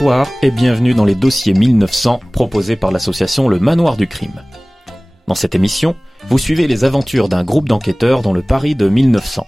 Bonsoir et bienvenue dans les dossiers 1900 proposés par l'association Le Manoir du Crime. Dans cette émission, vous suivez les aventures d'un groupe d'enquêteurs dans le Paris de 1900.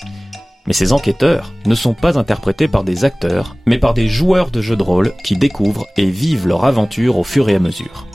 Mais ces enquêteurs ne sont pas interprétés par des acteurs, mais par des joueurs de jeux de rôle qui découvrent et vivent leur aventure au fur et à mesure.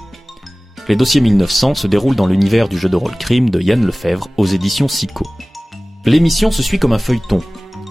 Les dossiers 1900 se déroulent dans l'univers du jeu de rôle crime de Yann Lefebvre aux éditions Sico. L'émission se suit comme un feuilleton.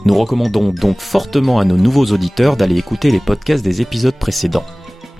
Nous recommandons donc fortement à nos nouveaux auditeurs d'aller écouter les podcasts des épisodes précédents.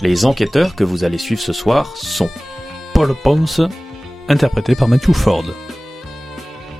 Les enquêteurs que vous allez suivre ce soir sont Paul Ponce, interprété par Matthew Ford.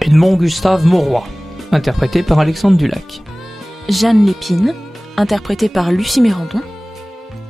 Edmond Gustave Mauroy, interprété par Alexandre Dulac. Jeanne Lépine, interprétée par Lucie Mérandon.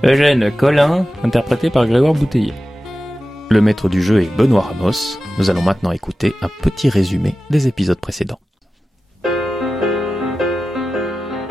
Eugène Collin, interprété par Grégoire Bouteiller. Le maître du jeu est Benoît Ramos. Nous allons maintenant écouter un petit résumé des épisodes précédents.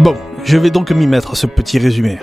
Bon, je vais donc m'y mettre à ce petit résumé.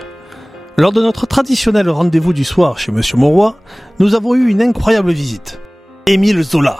Lors de notre traditionnel rendez-vous du soir chez Monsieur Mauroy, nous avons eu une incroyable visite. Émile Zola.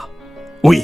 Oui,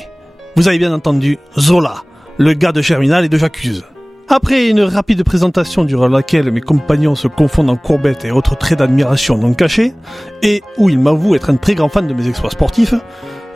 vous avez bien entendu, Zola, le gars de Germinal et de J'accuse. Après une rapide présentation durant laquelle mes compagnons se confondent en courbettes et autres traits d'admiration non cachés, et où il m'avoue être un très grand fan de mes exploits sportifs,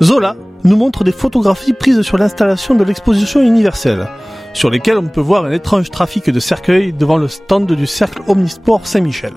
Zola nous montre des photographies prises sur l'installation de l'exposition universelle, sur lesquelles on peut voir un étrange trafic de cercueils devant le stand du cercle Omnisport Saint-Michel.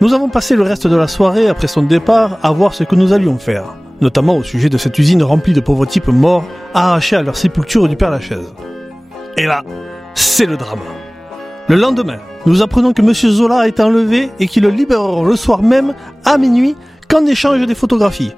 Nous avons passé le reste de la soirée après son départ à voir ce que nous allions faire, notamment au sujet de cette usine remplie de pauvres types morts arrachés à leur sépulture du Père Lachaise. Et là, c'est le drame. Le lendemain, nous apprenons que Monsieur Zola a été enlevé et qu'ils le libéreront le soir même, à minuit, qu'en échange des photographies.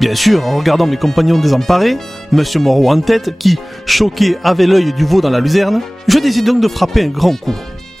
Bien sûr, en regardant mes compagnons désemparés, Monsieur Moreau en tête, qui, choqué, avait l'œil du veau dans la luzerne, je décide donc de frapper un grand coup.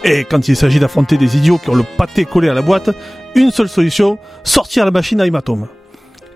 Et quand il s'agit d'affronter des idiots qui ont le pâté collé à la boîte, une seule solution, sortir la machine à hématome.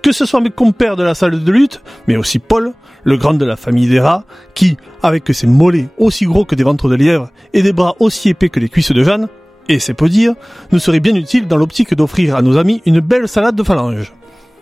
Que ce soit mes compères de la salle de lutte, mais aussi Paul, le grand de la famille des rats, qui, avec ses mollets aussi gros que des ventres de lièvre et des bras aussi épais que les cuisses de Jeanne, et c'est peu dire, nous serait bien utile dans l'optique d'offrir à nos amis une belle salade de phalange.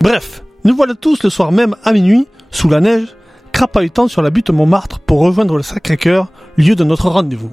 Bref, nous voilà tous le soir même à minuit, sous la neige, crapahutant sur la butte Montmartre pour rejoindre le Sacré-Cœur, lieu de notre rendez-vous.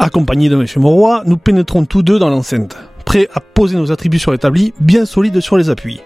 Accompagnés de M. Mauroy, nous pénétrons tous deux dans l'enceinte, prêts à poser nos attributs sur l'établi, bien solides sur les appuis.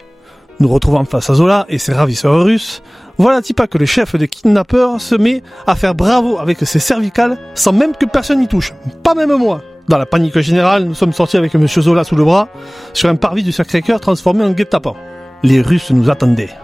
Nous retrouvons face à Zola et ses ravisseurs russes. Voilà pas que le chef des kidnappeurs se met à faire bravo avec ses cervicales sans même que personne n'y touche. Pas même moi. Dans la panique générale, nous sommes sortis avec M. Zola sous le bras, sur un parvis du Sacré-Cœur transformé en guet-apens. Les Russes nous attendaient.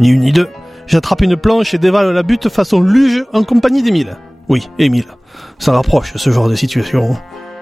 Ni une ni deux, j'attrape une planche et dévale la butte façon luge en compagnie d'Émile. Oui, Émile. Ça rapproche ce genre de situation.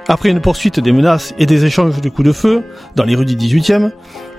Après une poursuite des menaces et des échanges de coups de feu dans les rues du 18e,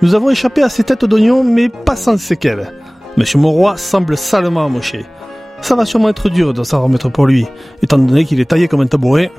nous avons échappé à ces têtes d'oignons, mais pas sans séquelles. Monsieur Mauroy semble salement amoché. Ça va sûrement être dur de s'en remettre pour lui, étant donné qu'il est taillé comme un tabouret.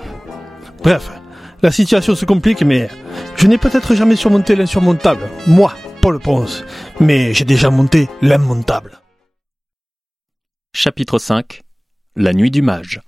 Bref, la situation se complique, mais je n'ai peut-être jamais surmonté l'insurmontable, moi, Paul Ponce, mais j'ai déjà monté l'immontable. Chapitre 5 La nuit du mage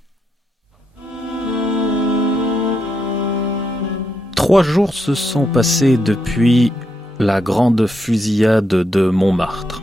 Trois jours se sont passés depuis la grande fusillade de Montmartre.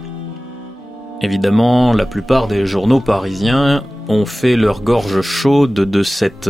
Évidemment, la plupart des journaux parisiens ont fait leur gorge chaude de cette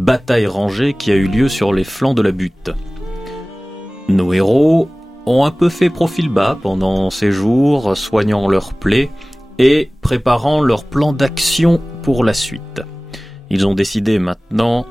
bataille rangée qui a eu lieu sur les flancs de la butte. Nos héros ont un peu fait profil bas pendant ces jours, soignant leurs plaies et préparant leur plan d'action pour la suite. Ils ont décidé maintenant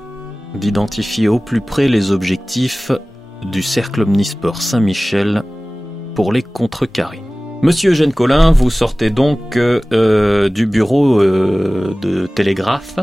d'identifier au plus près les objectifs du cercle omnisport Saint-Michel pour les contrecarrer. Monsieur Eugène Collin, vous sortez donc euh, du bureau euh, de télégraphe.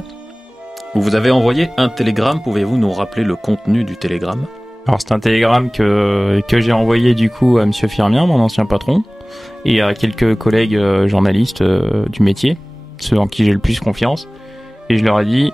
Vous avez envoyé un télégramme. Pouvez-vous nous rappeler le contenu du télégramme? Alors c'est un télégramme que, que j'ai envoyé du coup à Monsieur Firmien, mon ancien patron, et à quelques collègues euh, journalistes du métier, ceux en qui j'ai le plus confiance. Et je leur ai dit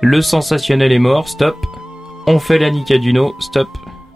le sensationnel est mort, stop. On fait la Nicaduno, stop.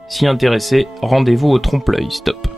Si intéressé, rendez-vous au trompe-l'œil, stop.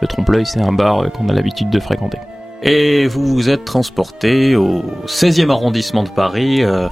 Le trompe-l'œil, c'est un bar euh, qu'on a l'habitude de fréquenter. Et vous vous êtes transporté au 16e arrondissement de Paris, euh,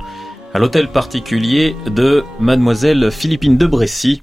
à l'hôtel particulier de mademoiselle Philippine de Brécy.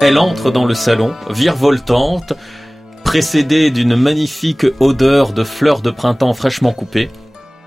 Elle entre dans le salon, virevoltante, précédée d'une magnifique odeur de fleurs de printemps fraîchement coupées.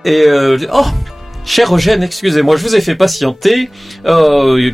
Et euh, oh, cher Eugène, excusez-moi, je vous ai fait patienter. Euh,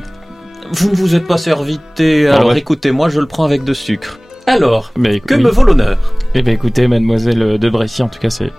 Vous ne vous êtes pas servi de thé, alors ouais. écoutez-moi, je le prends avec de sucre. Alors, Mais, que oui. me vaut l'honneur Eh ben écoutez, mademoiselle de Brécy, en tout cas, c'est,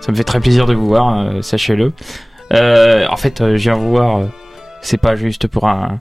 ça me fait très plaisir de vous voir, euh, sachez-le. Euh, en fait, euh, je viens vous voir, euh, c'est pas juste pour un,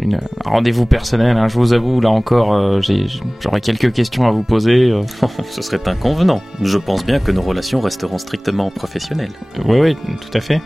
une- un rendez-vous personnel, hein, je vous avoue, là encore, j'ai, j'aurais quelques questions à vous poser. Ce serait inconvenant. Je pense bien que nos relations resteront strictement professionnelles. Oui, oui, tout à fait.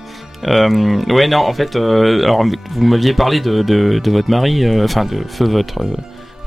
Euh, ouais, non, en fait, euh, alors vous m'aviez parlé de, de, de votre mari, euh, enfin de feu votre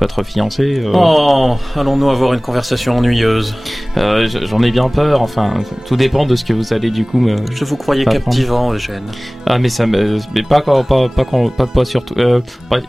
votre fiancé. euh, Oh, allons-nous avoir une conversation ennuyeuse? Euh, J'en ai bien peur. Enfin, tout dépend de ce que vous allez du coup me. Je vous croyais captivant, Eugène. Ah, mais ça, me- mais pas quand, pas pas quand, pas, pas surtout. Euh,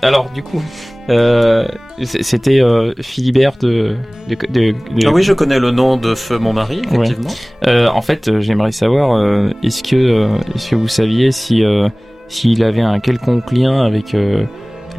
alors du coup, c'était Philibert de. de, de- de- Ah oui, je connais le nom de feu mon mari, effectivement. En fait, j'aimerais savoir, est-ce que, est-ce que vous saviez si, s'il avait un quelconque lien avec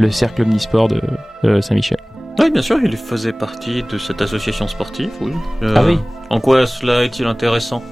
le cercle omnisport de Saint-Michel Oui, bien sûr, il faisait partie de cette association sportive, oui. Euh, Ah oui. En quoi cela est-il intéressant?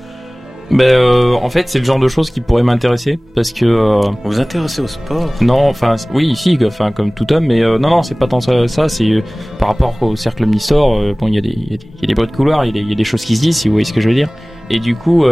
Ben, euh, en fait, c'est le genre de choses qui pourrait m'intéresser parce que euh, Vous vous intéressez au sport? non, enfin, oui, si, enfin, comme tout homme, mais euh, non, non, c'est pas tant ça. ça c'est par rapport au cercle omnisport. euh, bon, il y a des, il y, des- il y a des bruits de couloir, il y, a des- il y a des choses qui se disent, si vous voyez ce que je veux dire. Et du coup,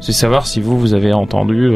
c'est savoir si vous, vous avez entendu,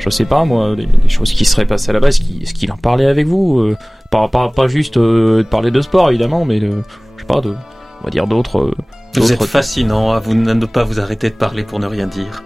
je sais pas moi, des, des choses qui seraient passées là-bas, est-ce qu'il, est-ce qu'il en parlait avec vous euh, pas, pas, pas juste euh, de parler de sport évidemment, mais de, je sais pas, de, on va dire d'autres. euh, Vous êtes fascinant, à vous ne pas vous arrêter de parler pour ne rien dire.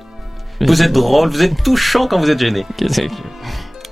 Vous êtes drôle, vous êtes touchant quand vous êtes gêné.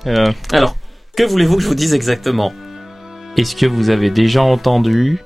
Euh, Alors, que voulez-vous que je vous dise exactement? Est-ce que vous avez déjà entendu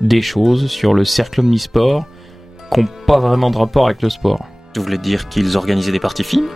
des choses sur le cercle omnisport qui n'ont pas vraiment de rapport avec le sport? Je voulais dire qu'ils organisaient des parties films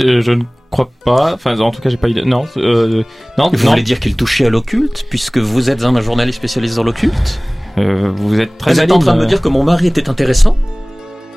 Euh, Je ne crois pas. Enfin, en tout cas, j'ai pas idée. Non, euh, non, Vous non. voulez dire qu'ils touchaient à l'occulte, puisque vous êtes un journaliste spécialiste dans l'occulte Euh, vous êtes très Vous êtes en train de me dire que mon mari était intéressant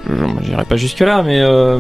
Je J'irai pas jusque là, mais euh,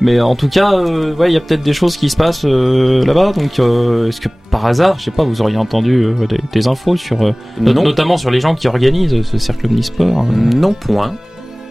mais en tout cas, euh, ouais, il y a peut-être des choses qui se passent euh, là-bas. Donc, euh, est-ce que par hasard, je sais pas, vous auriez entendu des, des infos sur, notamment sur les gens qui organisent ce cercle omnisport non point.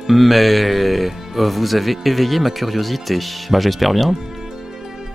Mais euh, vous avez éveillé ma curiosité. Bah, j'espère bien.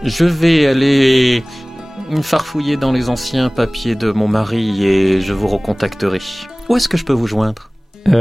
Je vais aller farfouiller dans les anciens papiers de mon mari et je vous recontacterai. Où est-ce que je peux vous joindre? Euh,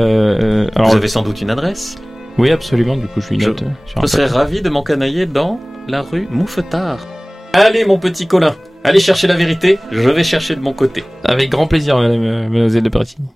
euh, alors, Vous avez sans doute une adresse? Oui, absolument. Du coup, je lui Je- note. euh, sur un Je serais ravi de m'encanailler dans la rue Mouffetard. Allez, mon petit Colin, allez chercher la vérité, je vais chercher de mon côté. Avec grand plaisir, madame, euh, mademoiselle de Bertigny.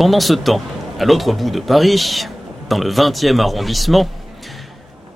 Pendant ce temps, à l'autre bout de Paris, dans le 20e arrondissement,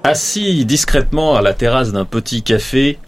assis discrètement à la terrasse d'un petit café,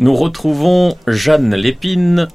nous retrouvons Jeanne Lépine,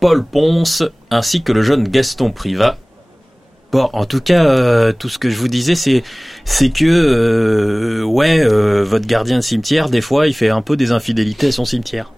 Paul Ponce, ainsi que le jeune Gaston Privat. Bon, en tout cas, euh, tout ce que je vous disais, c'est que euh, ouais, euh, votre gardien de cimetière, des fois, il fait un peu des infidélités à son cimetière.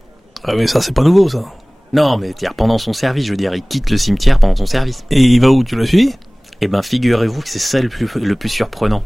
Ah mais ça c'est pas nouveau ça. Non, mais c'est-à-dire pendant son service, je veux dire, il quitte le cimetière pendant son service. Et il va où Tu l'as suivi? Eh ben, figurez-vous que c'est ça le plus, le plus surprenant.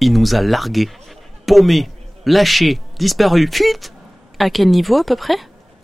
Il nous a largués, paumés, lâchés, disparus, fuite À quel niveau à peu près?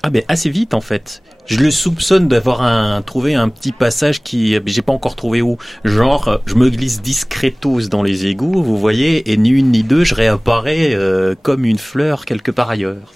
Ah ben, assez vite en fait. Je le soupçonne d'avoir un, trouvé un petit passage qui, j'ai pas encore trouvé où. Genre, euh, je me glisse discretos dans les égouts, vous voyez, et ni une ni deux, je réapparais euh, comme une fleur quelque part ailleurs.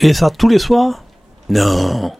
Et ça tous les soirs? Non.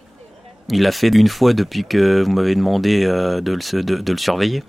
Il l'a fait une fois depuis que vous m'avez demandé euh, de, le, de- de le surveiller.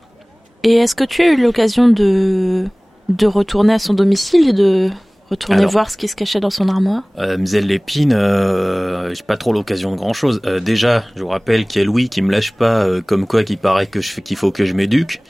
Et est-ce que tu as eu l'occasion de de retourner à son domicile et de retourner Alors. voir ce qui se cachait dans son armoire? Euh, Mzelle Lépine, euh, j'ai pas trop l'occasion de grand chose. déjà, je vous rappelle qu'il y a Louis qui me lâche pas, euh, comme quoi qu'il paraît que je fais qu'il faut que je m'éduque.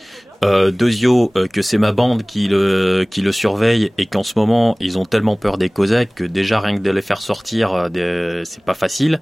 Euh, Deuxio, euh, que c'est ma bande qui le qui le surveille et qu'en ce moment ils ont tellement peur des Cosaques que déjà rien que de les faire sortir, euh, c'est pas facile.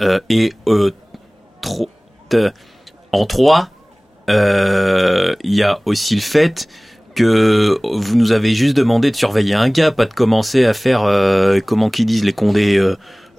Euh, et euh, en trois, euh, il y a aussi le fait que vous nous avez juste demandé de surveiller un gars, pas de commencer à faire, comment qu'ils disent, les condés,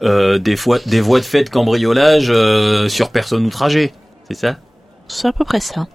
des, fois, des voies de fait de cambriolage sur personne outragée. C'est ça? C'est à peu près ça.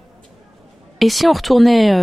Et si on retournait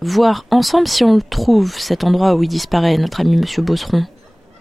voir ensemble si on le trouve, cet endroit où il disparaît, notre ami Monsieur Bosseron?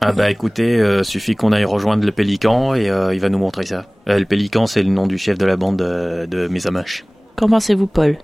Ah bah écoutez, euh, suffit qu'on aille rejoindre le Pélican et euh, il va nous montrer ça. Euh, le Pélican, c'est le nom du chef de la bande de, de Mesamash. Qu'en pensez-vous, Paul?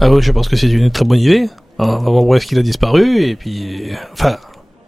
Ah oui, je pense que c'est une très bonne idée. On va voir où est-ce qu'il a disparu et puis... Enfin,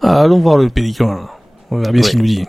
Ah, allons voir le pélican. là. On verra bien ce qu'il nous dit.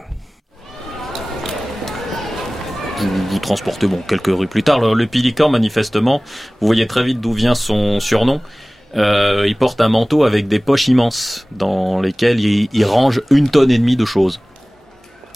vous, vous transportez bon quelques rues plus tard. Le, le Pélican, manifestement, vous voyez très vite d'où vient son surnom. Euh, il porte un manteau avec des poches immenses dans lesquelles il, il range une tonne et demie de choses.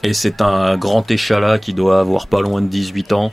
Et c'est un grand échalas qui doit avoir pas loin de 18 ans,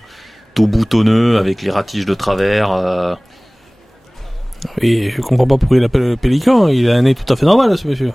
tout boutonneux avec les ratiges de travers. euh, Et je comprends pas pourquoi il appelle le pélican. Il a un nez tout à fait normal, ce monsieur.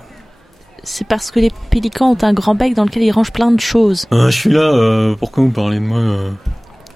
C'est parce que les pélicans ont un grand bec dans lequel ils rangent plein de choses. Euh, je suis là, euh, pourquoi vous parlez de moi euh?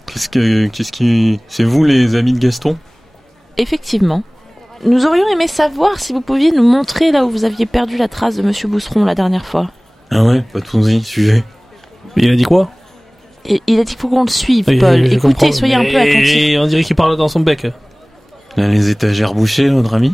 Qu'est-ce que, qu'est-ce qui, c'est vous les amis de Gaston? Effectivement. Nous aurions aimé savoir si vous pouviez nous montrer là où vous aviez perdu la trace de Monsieur Bousseron la dernière fois. Ah ouais, pas de soucis, sujet. Mais il a dit quoi? Et il a dit qu'il faut qu'on le suive, Oui, Paul. Écoutez, comprends, soyez un peu attentifs. On dirait qu'il parle dans son bec. Là, les étagères bouchées, notre ami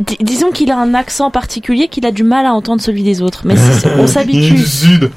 Dis- disons qu'il a un accent particulier qu'il a du mal à entendre celui des autres. Mais c'est- c'est- on s'habitue. sud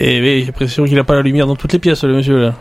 Et oui, j'ai l'impression qu'il a pas la lumière dans toutes les pièces, le monsieur là.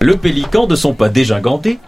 Le pélican, de son pas dégingandé,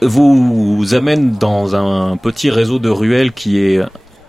vous amène dans un petit réseau de ruelles qui est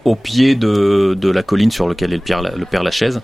au pied de, de la colline sur lequel est le Père, le Père Lachaise.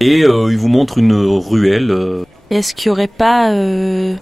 Et euh, il vous montre une ruelle. euh, Est-ce qu'il y aurait pas euh,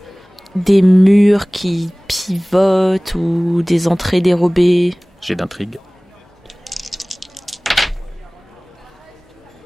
des murs qui pivotent ou des entrées dérobées? J'ai d'intrigue.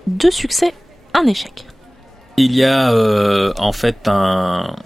Deux succès, un échec. Il y a euh, en fait un,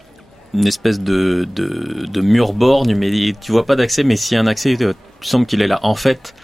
une espèce de, de, de mur borgne, mais tu vois pas d'accès, mais s'il y a un accès, euh, il semble qu'il est là. En fait,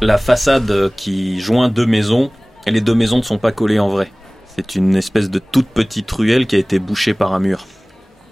la façade qui joint deux maisons, et les deux maisons ne sont pas collées en vrai. C'est une espèce de toute petite ruelle qui a été bouchée par un mur.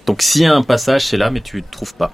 Donc s'il y a un passage, c'est là, mais tu ne trouves pas.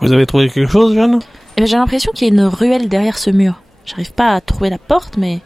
Vous avez trouvé quelque chose, Jeanne? Eh ben, J'ai l'impression qu'il y a une ruelle derrière ce mur. J'arrive pas à trouver la porte, mais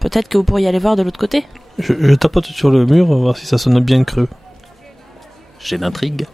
peut-être que vous pourriez aller voir de l'autre côté. je, je tapote sur le mur, voir si ça sonne bien creux. J'ai d'intrigue.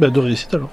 Bah, de réussite alors.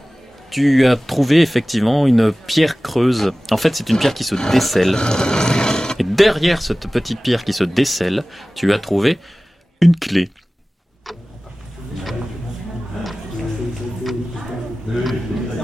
Tu as trouvé effectivement une pierre creuse. En fait, c'est une pierre qui se décèle. Et derrière cette petite pierre qui se décèle, tu as trouvé une clé.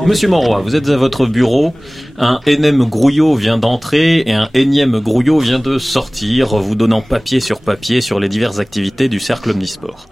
Monsieur Monroy, vous êtes à votre bureau. Un énième grouillot vient d'entrer et un énième grouillot vient de sortir, vous donnant papier sur papier sur les diverses activités du cercle omnisport.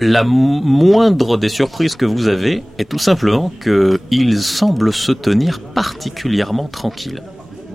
La moindre des surprises que vous avez est tout simplement qu'il semble se tenir particulièrement tranquille.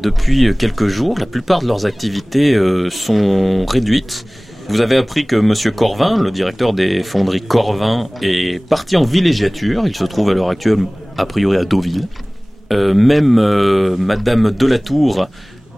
Depuis quelques jours, la plupart de leurs activités euh, sont réduites. Vous avez appris que Monsieur Corvin, le directeur des fonderies Corvin, est parti en villégiature. Il se trouve à l'heure actuelle, a priori, à Deauville. Euh, même euh, Madame Delatour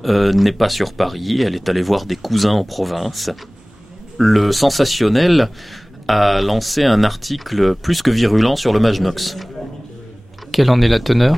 euh, n'est pas sur Paris. Elle est allée voir des cousins en province. Le sensationnel a lancé un article plus que virulent sur le Magnox. Quelle en est la teneur?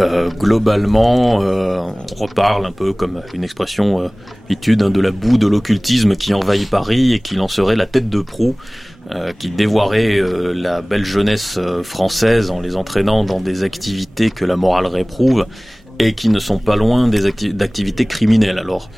Euh, globalement, euh, on reparle un peu comme une expression euh, étude hein, de la boue de l'occultisme qui envahit Paris et qui lancerait la tête de proue, euh, qui dévoirait la belle jeunesse française en les entraînant dans des activités que la morale réprouve et qui ne sont pas loin des acti- d'activités criminelles. Alors,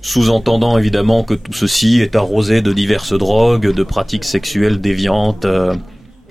sous-entendant évidemment que tout ceci est arrosé de diverses drogues, de pratiques sexuelles déviantes,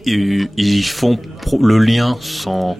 ils font le lien sans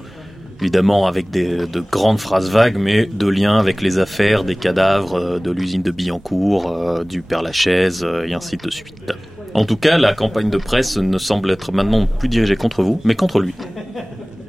évidemment avec des, de grandes phrases vagues, mais de liens avec les affaires des cadavres euh, de l'usine de Billancourt, euh, du Père Lachaise, euh, et ainsi de suite. En tout cas, la campagne de presse ne semble être maintenant plus dirigée contre vous, mais contre lui.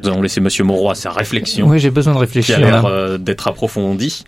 Nous allons laisser Monsieur Moreau à sa réflexion, Oui, j'ai besoin de qui a réfléchir. l'air euh, d'être approfondie.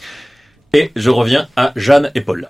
Et je reviens à Jeanne et Paul.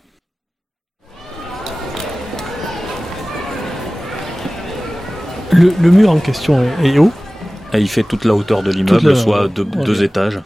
Le, le mur en question est, est haut. Et il fait toute la hauteur de l'immeuble, la- soit deux étages.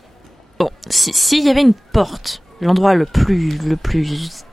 Bon, si- s'il y avait une porte, l'endroit le plus, le plus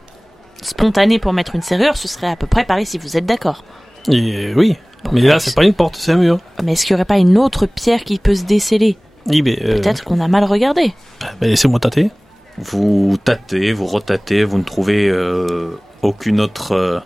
spontané pour mettre une serrure, ce serait à peu près par ici, vous êtes d'accord Et oui. Bon, Mais là, c'est pas une porte, c'est un mur. Mais est-ce qu'il n'y aurait pas une autre pierre qui peut se déceler? Oui, mais. euh, Peut-être qu'on a mal regardé. bah, Laissez-moi tâter. Vous tâtez, vous retâtez, vous ne trouvez euh, aucune autre euh,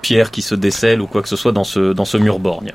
pierre qui se décèle ou quoi que ce soit dans ce, dans ce mur borgne.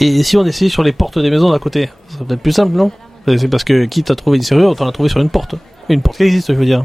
Et si on essayait sur les portes des maisons d'à côté Ça serait peut-être plus simple, non? C'est parce que quitte à trouver une serrure, autant la trouver sur une porte. Une porte qui existe, je veux dire.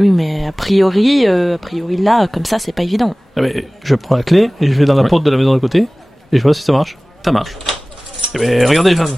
Oui, mais a priori, euh, a priori là, comme ça, c'est pas évident. Ah, mais je prends la clé et je vais dans la Ouais. porte de la maison d'à côté et je vois si ça marche. Ça marche. Eh ben, regardez, Jeanne.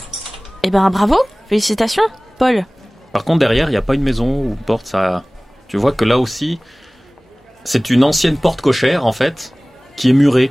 Eh ben bravo, félicitations, Paul. Par contre, derrière, il n'y a pas une maison ou une porte. Ça, tu vois que là aussi, c'est une ancienne porte cochère en fait, qui est murée.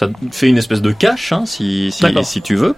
Ça fait une espèce de cache, hein, si, si, si tu veux.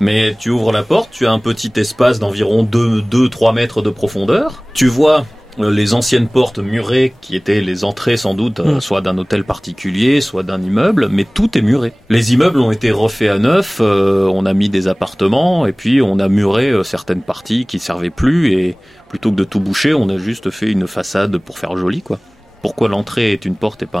Mais tu ouvres la porte, tu as un petit espace d'environ 2-3 mètres de profondeur. Tu vois euh, les anciennes portes murées qui étaient les entrées sans doute euh, Mm. soit d'un hôtel particulier, soit d'un immeuble, mais tout est muré. Les immeubles ont été refaits à neuf, euh, on a mis des appartements et puis on a muré euh, certaines parties qui servaient plus et plutôt que de tout boucher, on a juste fait une façade pour faire joli quoi. Pourquoi l'entrée est une porte et pas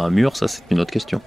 un mur, ça c'est une autre question.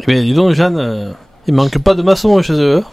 Eh bien, dis donc, Jeanne, euh, il manque pas de maçons chez eux. hein.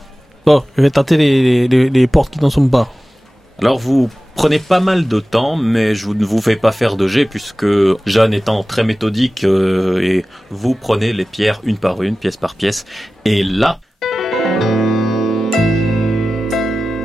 Bon, je vais tenter les, les, les- les portes qui n'en sont pas. Alors vous prenez pas mal de temps, mais je ne vous fais pas faire de jet puisque Jeanne étant très méthodique euh, et vous prenez les pierres une par une, pièce par pièce. Et là,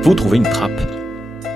vous trouvez une trappe.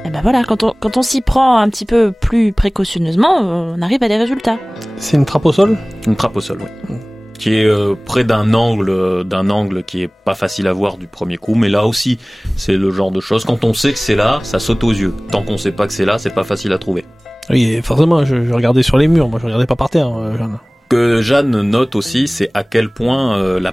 Eh ben voilà, quand on, quand on s'y prend un petit peu plus précautionneusement, on arrive à des résultats. C'est une trappe au sol? Une trappe au sol, oui. Qui est euh, près d'un angle, euh, d'un angle qui est pas facile à voir du premier coup, mais là aussi, c'est le genre de choses. Quand on sait que c'est là, ça saute aux yeux. Tant qu'on sait pas que c'est là, c'est pas facile à trouver. Oui, et forcément, je, je regardais sur les murs, moi je regardais pas par terre, euh, Jeanne. que Jeanne note aussi, c'est à quel point euh, la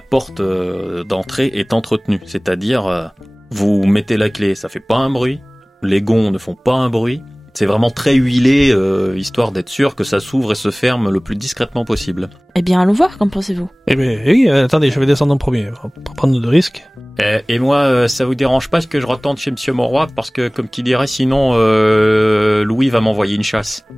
porte euh, d'entrée est entretenue. C'est-à-dire, euh, vous mettez la clé, ça fait pas un bruit, les gonds ne font pas un bruit. C'est vraiment très huilé, euh, histoire d'être sûr que ça s'ouvre et se ferme le plus discrètement possible. Eh bien, allons voir, qu'en pensez-vous? Eh bien, oui, euh, attendez, je vais descendre en premier, pour pas prendre de risques. Euh, et moi, euh, ça vous dérange pas que je retourne chez Monsieur Mauroy parce que, comme qui dirait, sinon euh, Louis va m'envoyer une chasse.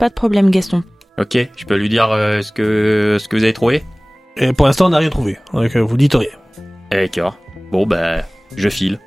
Pas de problème, Gaston. Ok, je peux lui dire euh, ce que ce que vous avez trouvé? Et pour l'instant, on n'a rien trouvé, donc vous dites rien. Eh, D'accord. Bon ben, je file.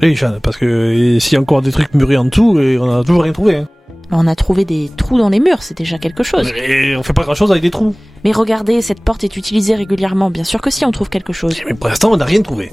Oui, Jeanne, parce que s'il y a encore des trucs murés en dessous, euh, on a toujours rien trouvé. Hein. On a trouvé des trous dans les murs, c'est déjà quelque chose. Et on fait pas grand chose avec des trous. Mais regardez, cette porte est utilisée régulièrement. Bien sûr que si, on trouve quelque chose. Mais pour l'instant, on n'a rien trouvé.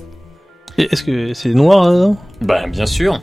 Et Est-ce que c'est noir là-dedans Ben bien sûr.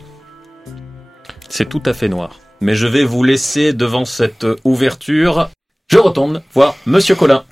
C'est tout à fait noir. Mais je vais vous laisser devant cette ouverture. Je retourne voir Monsieur Colin.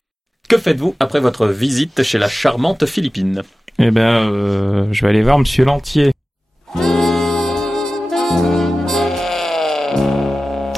Que faites-vous après votre visite chez la charmante Philippine? Eh ben, euh, je vais aller voir Monsieur Lantier.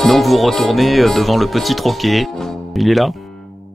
Donc vous retournez euh, devant le petit troquet. Il est là?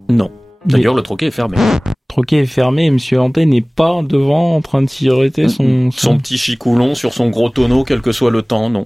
Non. D'ailleurs, le troquet est fermé. Le troquet est fermé et Monsieur Lantier n'est pas devant en train de siroter son... Son petit chicoulon sur son gros tonneau, quel que soit le temps, non.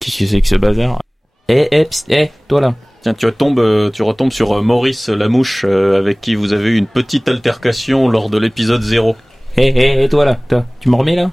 Qu'est-ce que c'est que ce bazar? Eh, eh, psst, eh, toi là. Tiens, tu retombes, euh, tu retombes sur euh, Maurice Lamouche, avec qui vous avez eu une petite altercation lors de l'épisode 0. Eh, eh, eh, toi là. Toi, tu me remets là?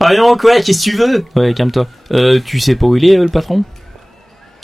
Ah non, quoi, qu'est-ce que tu veux? Ouais, calme-toi. Euh, tu sais pas où il est, euh, le patron?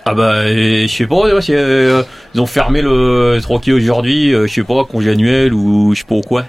Ah bah, et je sais pas, euh, c'est, euh, ils ont fermé le troquet aujourd'hui, euh, je sais pas, congé annuel ou je sais pas quoi.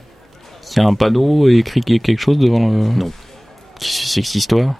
Il y a un panneau écrit quelque chose devant le... Non. Qu'est-ce que c'est que cette histoire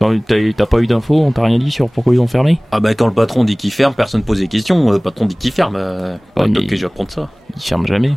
Non, T'as t'as pas eu d'infos On t'a rien dit sur pourquoi ils ont fermé? Ah bah, quand le patron dit qu'il ferme, personne pose des questions, le patron dit qu'il ferme, euh, Ouais, mais- que je vais apprendre ça. Ils ferment jamais.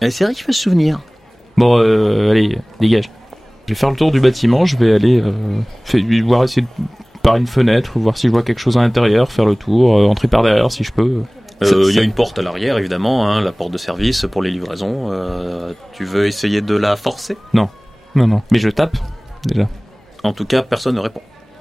Eh, c'est vrai qu'il faut se souvenir. Bon, euh, allez, dégage. Je vais faire le tour du bâtiment, je vais aller euh, voir essayer de, par une fenêtre, voir si je vois quelque chose à l'intérieur, faire le tour, euh, entrer par derrière si je peux. Euh, Il y a une porte à l'arrière, évidemment, hein, la porte de service pour les livraisons. euh, tu veux essayer de la forcer? Non, non. Mais je tape, déjà. En tout cas, personne ne répond.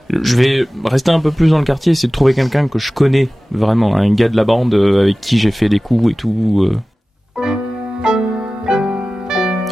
Je vais rester un peu plus dans le quartier, essayer de trouver quelqu'un que je connais vraiment, un gars de la bande avec qui j'ai fait des coups et tout. Euh.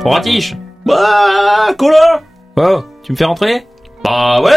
Ratiche Bah, Colin Oh, tu me fais rentrer? Bah ouais.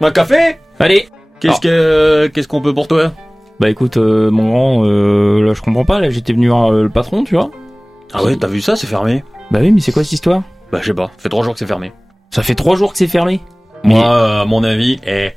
Un café. Allez. Qu'est-ce que qu'est-ce qu'on peut pour toi? Bah écoute, euh, mon grand, euh, là je comprends pas, là j'étais venu voir euh, le patron, tu vois. Ah ouais, t'as vu ça, c'est fermé. Bah oui, mais c'est quoi cette histoire? Bah je sais pas, ça fait trois jours que c'est fermé. Ça fait trois jours que c'est fermé. Moi, euh, à mon avis, eh,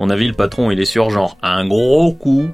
mon avis, le patron, il est sur genre un gros coup.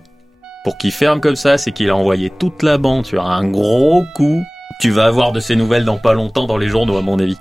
Pour qu'il ferme comme ça, c'est qu'il a envoyé toute la bande sur un gros coup. Tu vas avoir de ces nouvelles dans pas longtemps dans les journaux, à mon avis.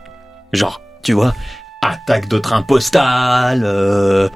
Genre, tu vois, attaque de train postal, euh,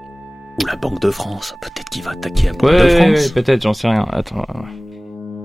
ou la Banque de France. Peut-être qu'il va attaquer la Banque Ouais, de France. ouais, peut-être, j'en sais rien. Attends.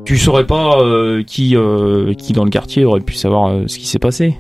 Tu saurais pas euh, qui, euh, qui dans le quartier aurait pu savoir euh, ce qui s'est passé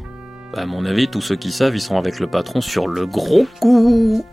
À mon avis, tous ceux qui savent, ils sont avec le patron sur le gros coup.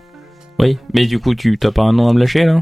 Oui, mais du coup, tu t'as pas un nom à me lâcher là?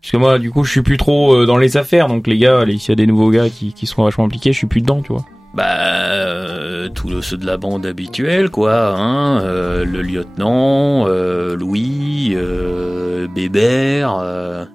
Parce que moi, du coup, je suis plus trop dans les affaires, donc les gars, s'il y a des nouveaux gars qui, qui sont vachement impliqués, je suis plus dedans, tu vois. Bah, euh, tous le- ceux de la bande habituelle, quoi. Hein, euh, le lieutenant, euh, Louis, euh, Bébert.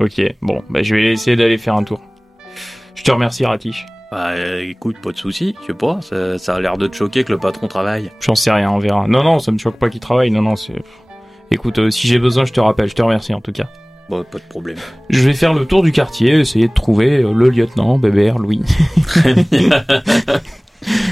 Ok, bon, bah je vais essayer d'aller faire un tour. Je te remercie, Ratiche. Bah, écoute, pas de souci. Je sais pas. Ça, ça a l'air de te choquer que le patron travaille. J'en sais rien, on verra. Non, non, ça me choque pas qu'il travaille. Non, non, c'est. Écoute, si j'ai besoin, je te rappelle. Je te remercie en tout cas. Bon, pas de problème. Je vais faire le tour du quartier, essayer de trouver euh, le lieutenant, Bébert, Louis.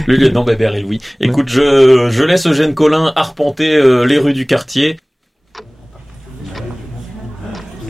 le lieutenant Bébert et Louis. Écoute, je, je laisse Eugène Collin arpenter euh, les rues du quartier.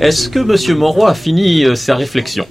Est-ce que Monsieur Moreau a fini euh, sa réflexion?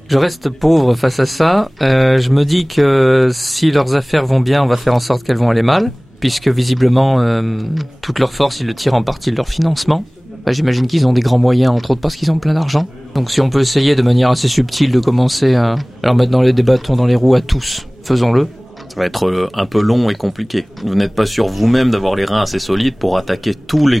Je reste pauvre face à ça. Euh, je me dis que si leurs affaires vont bien, on va faire en sorte qu'elles vont aller mal, puisque visiblement euh, toute leur force, ils le tirent en partie de leur financement. Bah, J'imagine qu'ils ont des grands moyens, entre autres parce qu'ils ont plein d'argent. Donc si on peut essayer de manière assez subtile de commencer à leur mettre dans les des bâtons dans les roues à tous, faisons-le. Ça va être euh, un peu long et compliqué. Vous n'êtes pas sûr vous-même d'avoir les reins assez solides pour attaquer tous les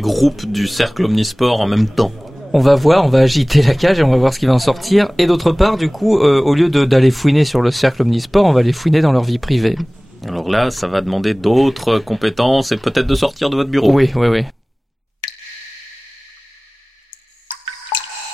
groupes du cercle omnisport en même temps. On va voir, on va agiter la cage et on va voir ce qui va en sortir. Et d'autre part, du coup, euh, au lieu d'aller fouiner sur le cercle omnisport, on va les fouiner dans leur vie privée. Alors là, ça va demander d'autres compétences et peut-être de sortir de votre bureau. Oui, oui, oui.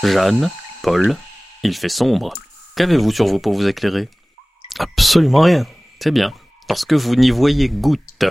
Jeanne, Paul, il fait sombre. Qu'avez-vous sur vous pour vous éclairer? Absolument rien. C'est bien. Parce que vous n'y voyez goutte.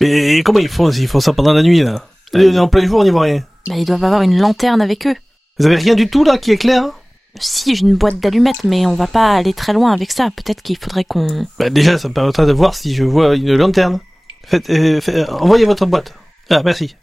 Mais comment ils font s'ils font ça pendant la nuit, là? En plein jour, on n'y voit rien. Bah, ils doivent avoir une lanterne avec eux. Vous avez rien du tout, là, qui éclaire hein? Si, j'ai une boîte d'allumettes, mais on va pas aller très loin avec ça. Peut-être qu'il faudrait qu'on... Bah déjà, ça me permettra de voir si je vois une lanterne. Faites, euh, euh, envoyez votre boîte. Ah, merci.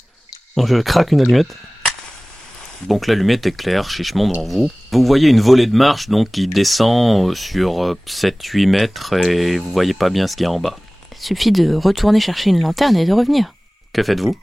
Bon, je craque une allumette. Donc l'allumette éclaire chichement devant vous. Vous voyez une volée de marche donc qui descend euh, sur euh, 7-8 mètres et vous voyez pas bien ce qu'il y a en bas. Il suffit de retourner chercher une lanterne et de revenir. Que faites-vous?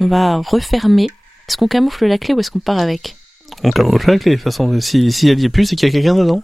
On va refermer. Est-ce qu'on camoufle la clé ou est-ce qu'on part avec? On camoufle la clé, de toute façon. Si, si elle y est plus, c'est qu'il y a quelqu'un dedans.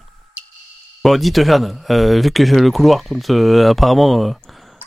Bon, dites, Jeanne, euh, vu que le couloir compte euh, apparemment euh,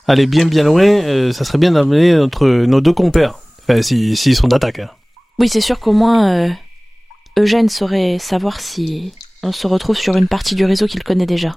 aller bien bien loin, euh, ça serait bien d'amener notre, nos deux compères. Enfin, s'ils si, s'ils sont d'attaque. hein. Oui, c'est sûr qu'au moins euh, Eugène saurait savoir si on se retrouve sur une partie du réseau qu'il connaît déjà.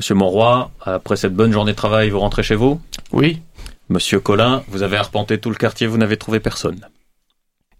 Monsieur Monroy, après cette bonne journée de travail, vous rentrez chez vous? Oui. Monsieur Collin, vous avez arpenté tout le quartier, vous n'avez trouvé personne.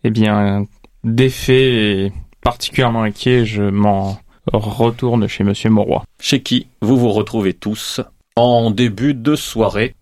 Eh bien, défait et particulièrement inquiet, je m'en retourne chez Monsieur Mauroy. Chez qui vous vous retrouvez tous en début de soirée.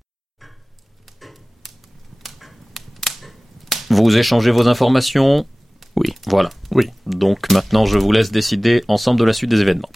Vous échangez vos informations Oui. Voilà. Oui. Donc maintenant, je vous laisse décider ensemble de la suite des événements.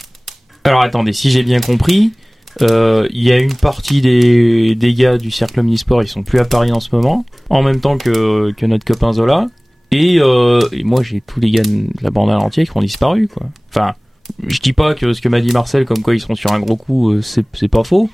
Alors attendez, si j'ai bien compris, euh, il y a une partie des, des gars du cercle Omnisport, ils sont plus à Paris en ce moment, en même temps que, que notre copain Zola. Et, euh, et moi j'ai tous les gars de la bande à l'entier qui ont disparu quoi. Enfin, je dis pas que ce que m'a dit Marcel comme quoi ils sont sur un gros coup, euh, c'est c'est pas faux,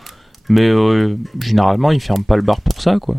mais euh, généralement ils ferment pas le bar pour ça quoi.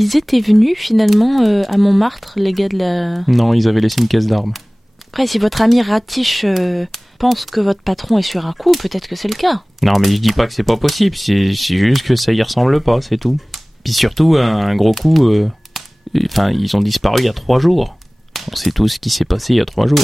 Ils étaient venus finalement euh, à Montmartre, les gars de la... Non, ils avaient laissé une caisse d'armes. Après, si votre ami Ratiche euh, pense que votre patron est sur un coup, peut-être que c'est le cas. Non, mais je dis pas que c'est pas possible, c'est c'est juste que ça y ressemble pas, c'est tout. Puis surtout, un gros coup, euh, enfin, ils ont disparu il y a trois jours. On sait tout ce qui s'est passé il y a trois jours.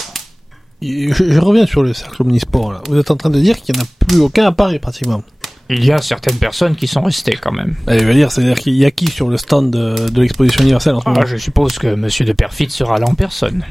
Je, je reviens sur le cercle omnisport, là. Vous êtes en train de dire qu'il n'y en a plus aucun à Paris, pratiquement. Il y a certaines personnes qui sont restées quand même. Allez, je veux dire, c'est-à-dire qu'il y a qui sur le stand de, de l'exposition universelle en ce moment Ah, je suppose que Monsieur de Perfit sera là en personne.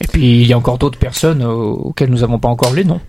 Et puis il y a encore d'autres personnes euh, auxquelles nous n'avons pas encore les noms.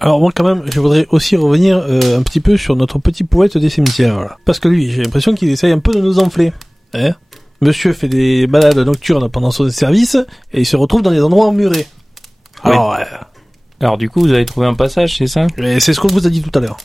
Alors moi quand même, je voudrais aussi revenir euh, un petit peu sur notre petit poète des cimetières. Parce que lui, j'ai l'impression qu'il essaye un peu de nous enfler. Hein Monsieur fait des balades nocturnes pendant son service et il se retrouve dans des endroits emmurés. Oui. Alors, euh, Alors du coup, vous avez trouvé un passage, c'est ça? C'est ce qu'on vous a dit tout à l'heure.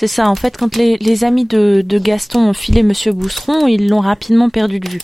C'est ça, en fait, quand les, les amis de, de Gaston ont filé Monsieur Bousseron, ils l'ont rapidement perdu de vue.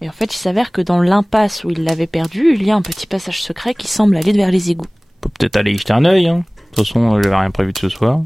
Et en fait, il s'avère que dans l'impasse où ils l'avaient perdu, il y a un petit passage secret qui semble aller vers les égouts. On peut peut-être aller y jeter un œil. Hein. De toute façon, j'avais rien prévu de ce soir.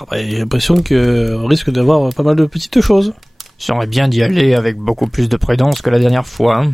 Ah bah, j'ai l'impression qu'on risque d'avoir pas mal de petites choses. J'aimerais bien d'y aller avec beaucoup plus de prudence que la dernière fois. hein.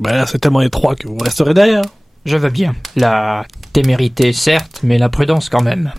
Bah là, c'est tellement étroit que vous resterez derrière. Je veux bien. La témérité, certes, mais la prudence quand même.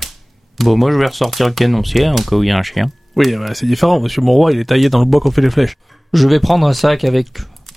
Bon, moi, je vais ressortir le canoncier au cas où il y a un chien. Oui, bah, c'est différent. Monsieur Monroy, il est taillé dans le bois qu'on fait les flèches. Je vais prendre un sac avec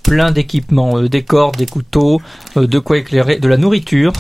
plein d'équipements, euh, des cordes, des couteaux, euh, de quoi éclairer, de la nourriture,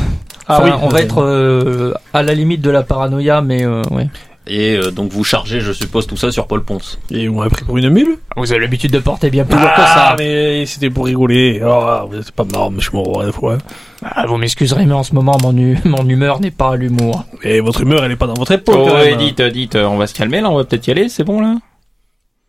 Ah Enfin, oui, on va être euh, à la limite de la paranoïa, mais euh, ouais. Et euh, donc vous chargez, je suppose, tout ça sur Paul Ponce. Et on m'a pris pour une mule Vous avez l'habitude de porter bien plus lourd que Ah, ça. mais c'était pour rigoler. Oh, vous êtes pas marrant, monsieur Moreau, des fois. Ah, vous m'excuserez, mais en ce moment, mon, hu- mon humeur n'est pas à l'humour. Et votre humeur, elle est pas dans votre époque. Oh, quand ouais, même. dites, dites, on va se calmer là, on va peut-être y aller, c'est bon là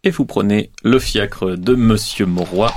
Et vous prenez le fiacre de Monsieur Mauroy.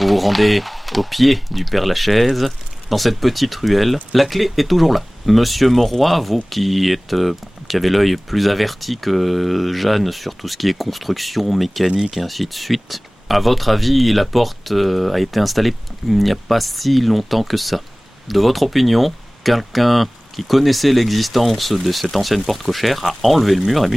Vous vous rendez au pied du Père Lachaise, dans cette petite ruelle. La clé est toujours là. Monsieur Mauroy, vous qui êtes, euh, qui avez l'œil plus averti que Jeanne sur tout ce qui est construction, mécanique et ainsi de suite. À votre avis, la porte euh, a été installée il n'y a pas si longtemps que ça? De votre opinion, quelqu'un qui connaissait l'existence de cette ancienne porte cochère a enlevé le mur et mis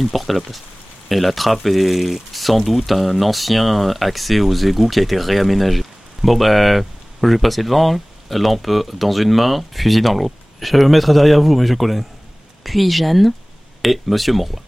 une porte à la place. Et la trappe est sans doute un ancien accès aux égouts qui a été réaménagé. Bon bah, je vais passer devant, hein. Lampe dans une main fusil dans l'autre. Je vais me mettre derrière vous, monsieur Colin. Puis Jeanne. et Monsieur Monroy.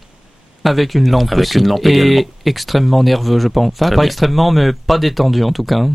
Avec une lampe Avec aussi. une lampe Et également. extrêmement nerveux, je pense. Enfin, Très pas bien. extrêmement, mais pas détendu en tout cas.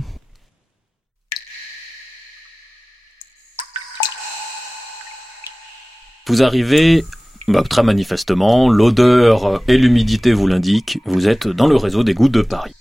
Vous arrivez, bah, très manifestement, l'odeur et l'humidité vous l'indiquent, vous êtes dans le réseau d'égouts de Paris.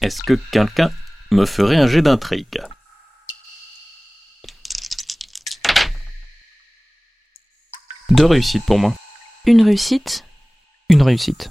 Est-ce que quelqu'un me ferait un jet d'intrigue? Deux réussites pour moi. Une réussite. Une réussite.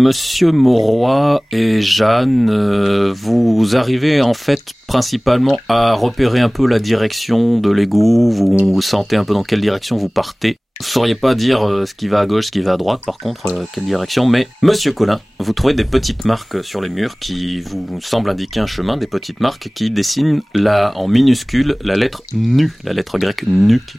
Monsieur Mauroy et Jeanne, euh, vous arrivez en fait principalement à repérer un peu la direction de l'égout, vous, vous sentez un peu dans quelle direction vous partez. Vous sauriez pas dire euh, ce qui va à gauche, ce qui va à droite, par contre, euh, quelle direction, mais Monsieur Colin, vous trouvez des petites marques sur les murs qui vous semblent indiquer un chemin, des petites marques qui dessinent là, en minuscule, la lettre NU, la lettre grecque NU, qui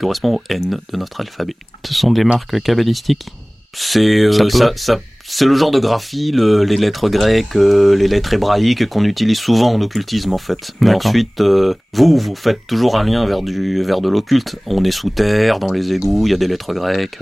correspond au N de notre alphabet. Ce sont des marques cabalistiques? C'est euh, Ça peut. ça, ça- c'est le genre de graphie, le- les lettres grecques, euh, les lettres hébraïques qu'on utilise souvent en occultisme en fait. Mais ensuite, euh, vous, vous faites toujours un lien vers du vers de l'occulte. On est sous terre, dans les égouts, il y a des lettres grecques.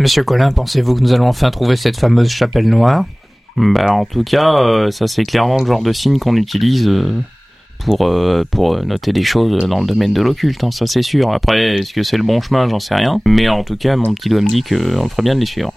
Monsieur Colin, pensez-vous que nous allons enfin trouver cette fameuse chapelle noire? Bah en tout cas, euh, ça c'est clairement le genre de signe qu'on utilise euh, pour euh, pour noter des choses dans le domaine de l'occulte, hein, ça c'est sûr. Après, est-ce que c'est le bon chemin, j'en sais rien. Mais en tout cas, mon petit doigt me dit qu'on ferait bien de les suivre.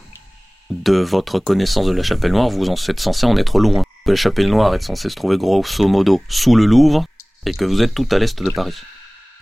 De votre connaissance de la Chapelle Noire, vous en êtes censé en être loin. La Chapelle Noire est censée se trouver grosso modo sous le Louvre et que vous êtes tout à l'est de Paris.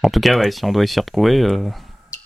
En tout cas, ouais, si on doit s'y retrouver, euh,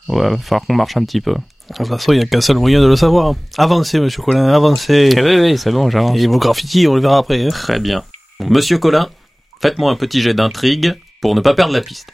ouais, va falloir qu'on marche un petit peu. De toute façon, il n'y a qu'un seul moyen de le savoir. Avancez, monsieur Colin, avancez. Eh oui, oui, c'est bon, j'avance. Et vos graffitis, on les verra après. hein. Très bien. Monsieur Colin, faites-moi un petit jet d'intrigue pour ne pas perdre la piste.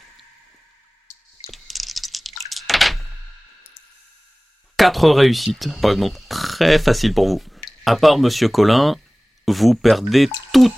Quatre réussites. Pas donc très facile pour vous. À part Monsieur Colin, vous perdez toute,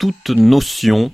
toute notion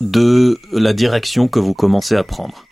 de la direction que vous commencez à prendre.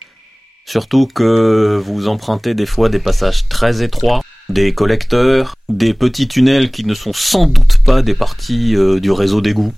Surtout que vous empruntez des fois des passages très étroits, des collecteurs, des petits tunnels qui ne sont sans doute pas des parties euh, du réseau d'égout.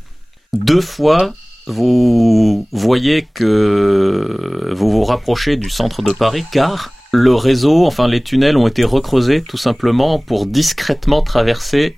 Deux fois, vous voyez que vous vous rapprochez du centre de Paris car le réseau, enfin les tunnels ont été recreusés tout simplement pour discrètement traverser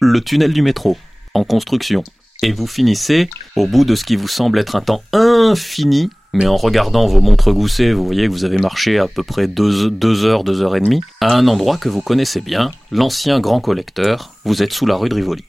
le tunnel du métro en construction. Et vous finissez, au bout de ce qui vous semble être un temps infini, mais en regardant vos montres goussées, vous voyez que vous avez marché à peu près deux, deux heures, deux heures et demie, à un endroit que vous connaissez bien, l'ancien grand collecteur. Vous êtes sous la rue de Rivoli.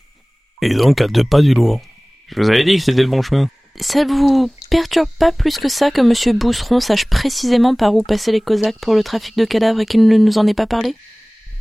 Et donc, à deux pas du Louvre. Je vous avais dit que c'était le bon chemin. Ça vous perturbe pas plus que ça que Monsieur Bousseron sache précisément par où passer les Cosaques pour le trafic de cadavres et qu'il ne nous en ait pas parlé?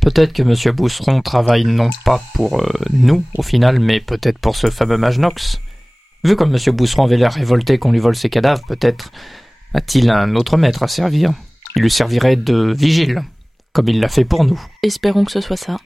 Peut-être que Monsieur Bousseron travaille non pas pour euh, nous, au final, mais peut-être pour ce fameux mage Nox. Vu comme Monsieur Bousseron avait l'air révolté qu'on lui vole ses cadavres, peut-être a-t-il un autre maître à servir? Il lui servirait de vigile, comme il l'a fait pour nous. Espérons que ce soit ça.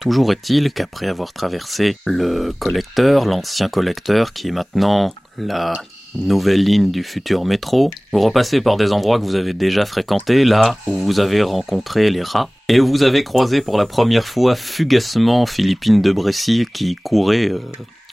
Toujours est-il qu'après avoir traversé le collecteur, l'ancien collecteur qui est maintenant la nouvelle ligne du futur métro, vous repassez par des endroits que vous avez déjà fréquentés, là où vous avez rencontré les rats, et où vous avez croisé pour la première fois fugacement Philippine de Brécy qui courait euh,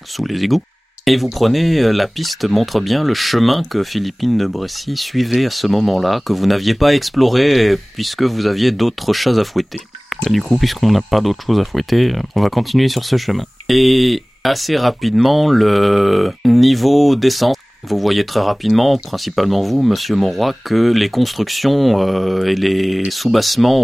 sous les égouts. Et vous prenez euh, la piste montre bien le chemin que Philippine de Brécy suivait à ce moment-là, que vous n'aviez pas exploré puisque vous aviez d'autres chats à fouetter. Du coup, puisqu'on n'a pas d'autre chose à fouetter, euh, on va continuer sur ce chemin. Et assez rapidement, le niveau d'essence Vous voyez très rapidement, principalement vous, monsieur Monroy, que les constructions euh, et les soubassements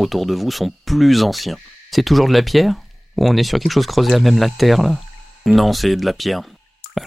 autour de vous sont plus anciens. C'est toujours de la pierre Ou on est sur quelque chose creusé à même la terre, là? Non, c'est de la pierre.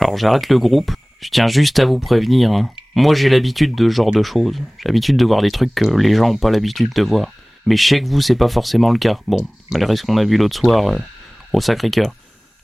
Alors j'arrête le groupe. Je tiens juste à vous prévenir. hein. Moi j'ai l'habitude de ce genre de choses. J'ai l'habitude de voir des trucs que les gens ont pas l'habitude de voir. Mais je sais que vous c'est pas forcément le cas. Bon, malgré ce qu'on a vu l'autre soir euh, au Sacré-Cœur.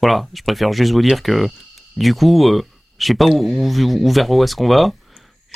Voilà, je préfère juste vous dire que du coup, euh, je sais pas où, où- où- vers où est-ce qu'on va.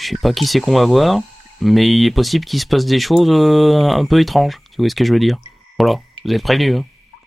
Je sais pas qui c'est qu'on va voir. Mais il est possible qu'il se passe des choses euh, un peu étranges. Si vous voyez ce que je veux dire? Voilà, vous êtes prévenus. Hein.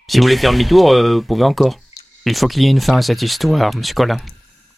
Si vous voulez faire demi-tour, euh, vous pouvez encore. Il faut qu'il y ait une fin à cette histoire, monsieur Colin.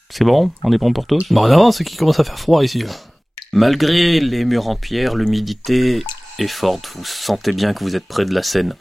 C'est bon? On est bon pour tous? Bon, en avant, c'est qu'il commence à faire froid ici. Malgré les murs en pierre, l'humidité est forte. Vous sentez bien que vous êtes près de la Seine.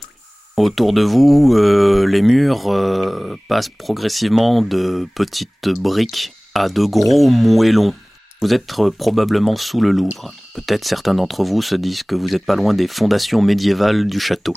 Autour de vous, euh, les murs euh, passent progressivement de petites briques à de gros moellons. Vous êtes euh, probablement sous le Louvre. Peut-être certains d'entre vous se disent que vous n'êtes pas loin des fondations médiévales du château.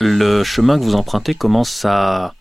Le chemin que vous empruntez commence à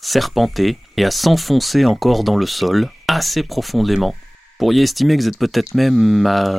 serpenter et à s'enfoncer encore dans le sol, assez profondément. Vous pourriez estimer que vous êtes peut-être même à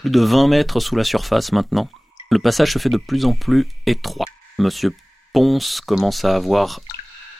plus de 20 mètres sous la surface maintenant. Le passage se fait de plus en plus étroit. Monsieur Ponce commence à avoir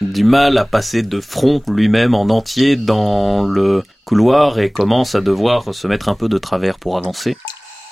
du mal à passer de front lui-même en entier dans le couloir et commence à devoir se mettre un peu de travers pour avancer.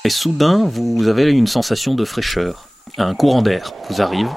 Et soudain, vous avez une sensation de fraîcheur. Un courant d'air vous arrive.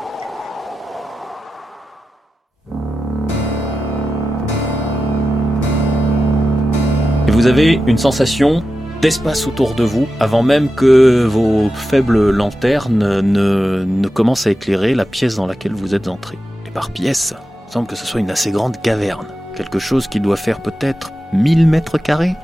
Et vous avez une sensation d'espace autour de vous avant même que vos faibles lanternes ne, commencent à éclairer la pièce dans laquelle vous êtes entré. Et par pièce, il semble que ce soit une assez grande caverne. Quelque chose qui doit faire peut-être 1000 mètres carrés.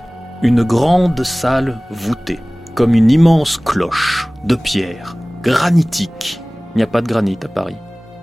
Une grande salle voûtée, comme une immense cloche de pierre, granitique. Il n'y a pas de granit à Paris.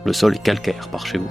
Le sol est calcaire par chez vous.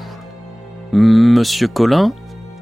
Monsieur Collin,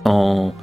en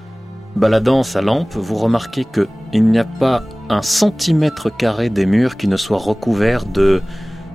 baladant sa lampe, vous remarquez que il n'y a pas un centimètre carré des murs qui ne soit recouvert de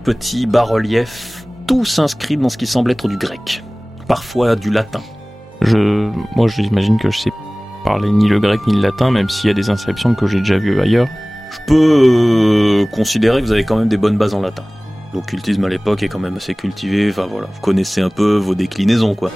petits bas-reliefs, tous inscrits dans ce qui semble être du grec, parfois du latin. Je, moi, j'imagine que je sais parler ni le grec ni le latin, même s'il y a des inscriptions que j'ai déjà vues ailleurs. Je peux euh, considérer que vous avez quand même des bonnes bases en latin. L'occultisme à l'époque est quand même assez cultivé, enfin voilà, vous connaissez un peu vos déclinaisons quoi.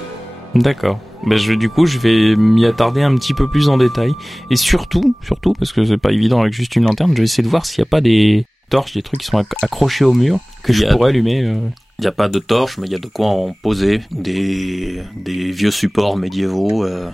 D'accord. Ben je, du coup, je vais m'y attarder un petit peu plus en détail. Et surtout, surtout, parce que c'est pas évident avec juste une lanterne, je vais essayer de voir s'il n'y a pas des torches, des trucs qui sont acc- accrochés au mur, que je a- pourrais allumer. euh. Il n'y a pas de torche, mais il y a de quoi en poser, des, des vieux supports médiévaux. euh.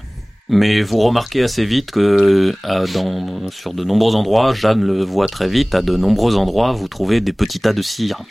Mais vous remarquez assez vite que dans, sur de nombreux endroits, Jeanne le voit très vite, à de nombreux endroits, vous trouvez des petits tas de cire,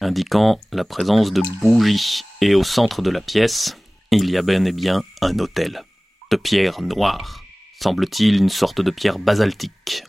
indiquant la présence de bougies. Et au centre de la pièce, il y a bel et bien un autel, de pierre noire. Semble-t-il une sorte de pierre basaltique.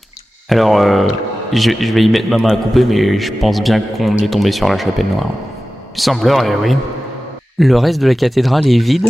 Alors, euh, je, je vais y mettre ma main à couper, mais je pense bien qu'on est tombé sur la chapelle noire. Semblerait, oui. Le reste de la cathédrale est vide.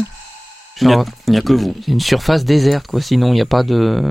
Il n'y a, Genre, il n'y a que vous. c'est une surface déserte, quoi. Sinon, il n'y a pas de,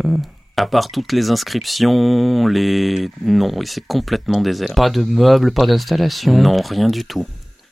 À part toutes les inscriptions, les... Non, oui, c'est complètement désert. pas de meubles, pas d'installation. Non, rien du tout.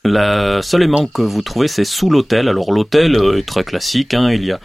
La seule aimant que vous trouvez, c'est sous l'autel. Alors l'autel euh, est très classique. hein, Il y a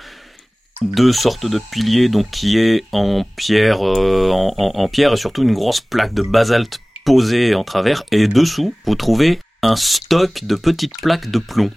deux sortes de piliers, donc qui est en pierre, euh, en, en- en pierre et surtout une grosse plaque de basalte posée en travers. Et dessous, vous trouvez un stock de petites plaques de plomb,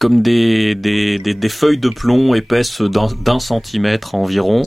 comme des, des, des, des feuilles de plomb épaisses d'un centimètre environ.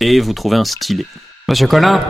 Et vous trouvez un stylet. Monsieur Colin,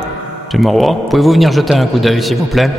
C'est pouvez-vous venir jeter un coup d'œil, s'il vous plaît?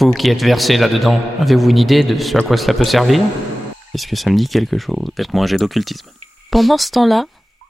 Vous qui êtes versé là-dedans, avez-vous une idée de ce à quoi cela peut servir Est-ce que ça me dit quelque chose? Faites-moi un jet d'occultisme. Pendant ce temps-là,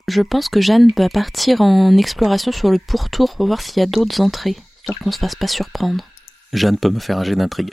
je pense que Jeanne va partir en exploration sur le pourtour pour voir s'il y a d'autres entrées, histoire qu'on se fasse pas surprendre. Jeanne peut me faire un jet d'intrigue.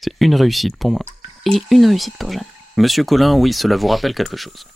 C'est une réussite pour moi. Et une réussite pour Jeanne. Monsieur Collin, oui, cela vous rappelle quelque chose.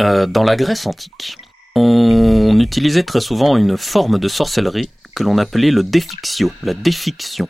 Euh, dans la Grèce antique, on utilisait très souvent une forme de sorcellerie que l'on appelait le défixio, la défiction.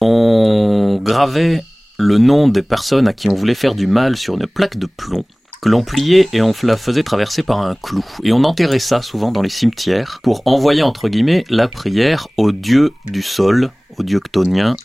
On gravait le nom des personnes à qui on voulait faire du mal sur une plaque de plomb que l'on pliait et on la faisait traverser par un clou. Et on enterrait ça souvent dans les cimetières pour envoyer entre guillemets la prière au dieu du sol, au dieu chtonien,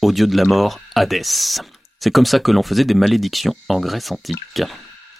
au dieu de la mort, Hadès. C'est comme ça que l'on faisait des malédictions en Grèce antique.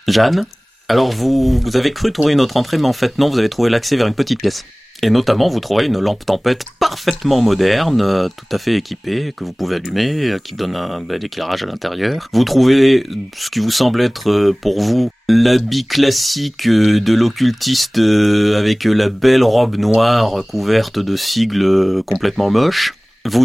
Jeanne, Alors vous, vous avez cru trouver une autre entrée, mais en fait non, vous avez trouvé l'accès vers une petite pièce. Et notamment, vous trouverez une lampe tempête parfaitement moderne, euh, tout à fait équipée, que vous pouvez allumer, euh, qui donne un bel éclairage à l'intérieur. Vous trouvez ce qui vous semble être euh, pour vous l'habit classique de l'occultiste avec la belle robe noire couverte de sigles complètement moches. Vous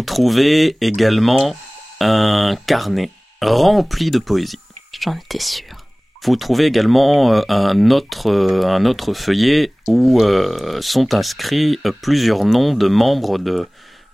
trouvez également un carnet rempli de poésie. J'en étais sûr. Vous trouvez également euh, un autre, euh, un autre feuillet où euh, sont inscrits plusieurs noms de membres de,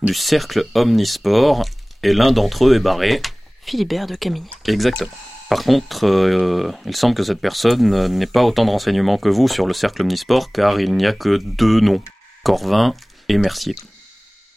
du cercle Omnisport et l'un d'entre eux est barré. Philibert de Camigny. Exactement. Par contre, euh, il semble que cette personne n'ait pas autant de renseignements que vous sur le cercle Omnisport car il n'y a que deux noms, Corvin et Mercier.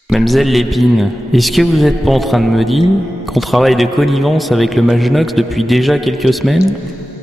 Mamselle Lépine, est-ce que vous êtes pas en train de me dire qu'on travaille de connivence avec le Magnox depuis déjà quelques semaines?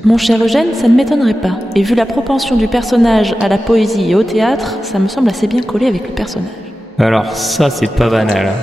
Mon cher Eugène, ça ne m'étonnerait pas. Et vu la propension du personnage à la poésie et au théâtre, ça me semble assez bien collé avec le personnage. Alors ça, c'est pas banal. hein.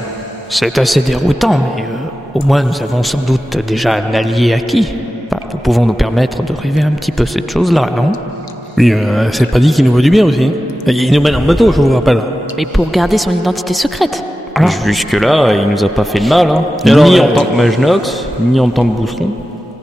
C'est assez déroutant, mais euh, au moins nous avons sans doute déjà un allié acquis. Enfin, nous pouvons nous permettre de rêver un petit peu cette chose-là, non? Oui, euh, c'est pas dit qu'il nous veut du bien aussi. Il nous mène en bateau, je vous rappelle. Mais pour garder son identité secrète. Jusque-là, il nous a pas fait de mal, hein. Et alors, ni euh, en tant que Magnox, ni en tant que Bousseron.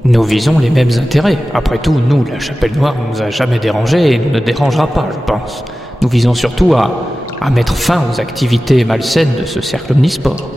Nous visons les mêmes intérêts. Après tout, nous, la chapelle noire ne nous a jamais dérangés et ne dérangera pas, je pense. Nous visons surtout à, à mettre fin aux activités malsaines de ce cercle omnisport.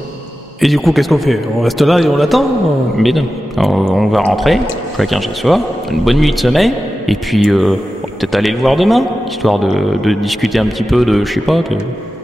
Et du coup, qu'est-ce qu'on fait? On reste là et on l'attend? Mais non, Alors, on va rentrer, chacun chez soi, une bonne nuit de sommeil, et puis euh, on va peut-être aller le voir demain, histoire de, de discuter un petit peu de, je sais pas, de,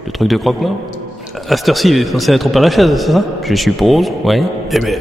de trucs de croque-mort. À cette heure-ci, il est censé être au Père Lachaise, c'est ça? Je suppose, ouais, Eh ben,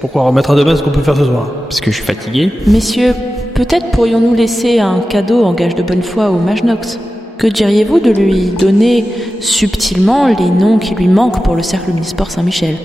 pourquoi remettre à demain ce qu'on peut faire ce soir? Parce que je suis fatigué. Messieurs, peut-être pourrions-nous laisser un cadeau en gage de bonne foi au Magnox Que diriez-vous de lui donner subtilement les noms qui lui manquent pour le cercle omnisport Saint-Michel?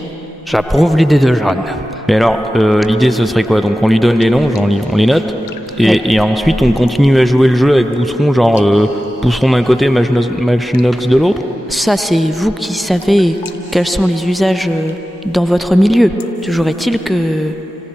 J'approuve l'idée de Jeanne. Mais alors, euh, l'idée ce serait quoi? Donc on lui donne les noms, genre on les note, et, et ensuite on continue à jouer le jeu avec Bousseron, genre euh, Bousseron d'un côté, Magnox, Magnox de l'autre? Ça, c'est vous qui savez quels sont les usages euh, dans votre milieu. Toujours est-il que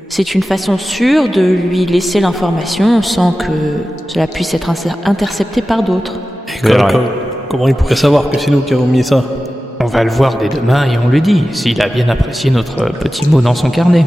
c'est une façon sûre de lui laisser l'information sans que cela puisse être inter- intercepté par d'autres. Et comment- il pourrait savoir que c'est nous qui avons mis ça? On va le voir dès demain et on lui dit s'il a bien apprécié notre petit mot dans son carnet.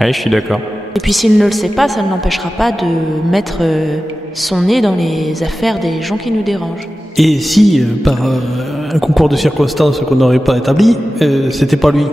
Ouais, je suis d'accord. Et puis s'il ne le sait pas, ça ne l'empêchera pas de mettre euh, son nez dans les affaires des gens qui nous dérangent. Et si, euh, par euh, un concours de circonstances qu'on n'aurait pas établi, euh, c'était pas lui?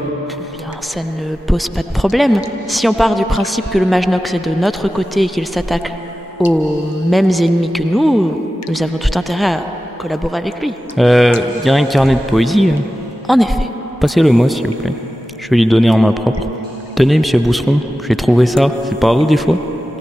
Ça ne pose pas de problème. Si on part du principe que le Magnox est de notre côté et qu'il s'attaque aux mêmes ennemis que nous, nous avons tout intérêt à collaborer avec lui. Euh, y a un carnet de poésie, hein. En effet. passez-le moi s'il vous plaît. Je vais lui donner en main propre. Tenez, monsieur Bousseron, j'ai trouvé ça, c'est pas à vous des fois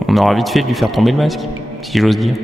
On aura vite fait de lui faire tomber le masque, si j'ose dire.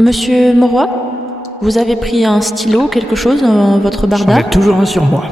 Monsieur Moroy, vous avez pris un stylo, quelque chose dans votre J'en ai barda toujours un sur moi.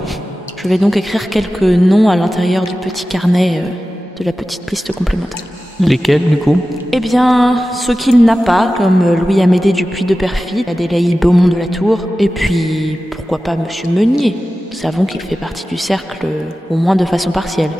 Je vais donc écrire quelques noms à l'intérieur du petit carnet euh, de la petite liste complémentaire. Lesquels du coup? Eh bien, ceux qu'il n'a pas, comme euh, Louis-Amédée Dupuis de Perfide, Adélaïde Beaumont de la Tour, et puis pourquoi pas Monsieur Meunier. Nous savons qu'il fait partie du cercle, euh, au moins de façon partielle.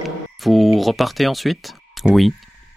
Vous repartez ensuite? Oui.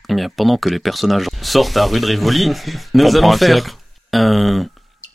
Eh bien, pendant que les personnages sortent à rue de Rivoli, nous On allons faire un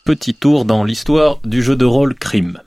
petit tour dans l'histoire du jeu de rôle Crime.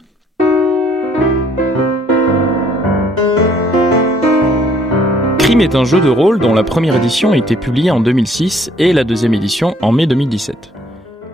Crime est un jeu de rôle dont la première édition a été publiée en 2006 et la deuxième édition en mai 2017.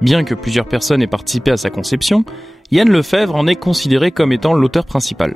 Bien que plusieurs personnes aient participé à sa conception, Yann Lefebvre en est considéré comme étant l'auteur principal.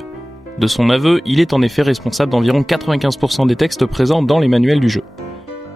De son aveu, il est en effet responsable d'environ 95% des textes présents dans les manuels du jeu.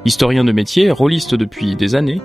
Historien de métier, rôliste depuis des années,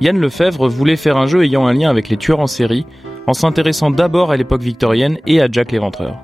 Yann Lefebvre voulait faire un jeu ayant un lien avec les tueurs en série, en s'intéressant d'abord à l'époque victorienne et à Jack l'Éventreur.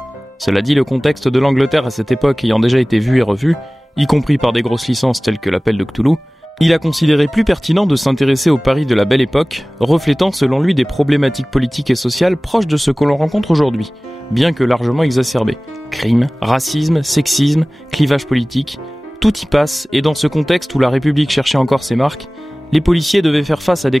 Cela dit, le contexte de l'Angleterre à cette époque ayant déjà été vu et revu, y compris par des grosses licences telles que l'appel de Cthulhu, il a considéré plus pertinent de s'intéresser au Paris de la belle époque, reflétant selon lui des problématiques politiques et sociales proches de ce que l'on rencontre aujourd'hui, bien que largement exacerbées. Crime, racisme, sexisme, clivage politique, tout y passe, et dans ce contexte où la République cherchait encore ses marques, les policiers devaient faire face à des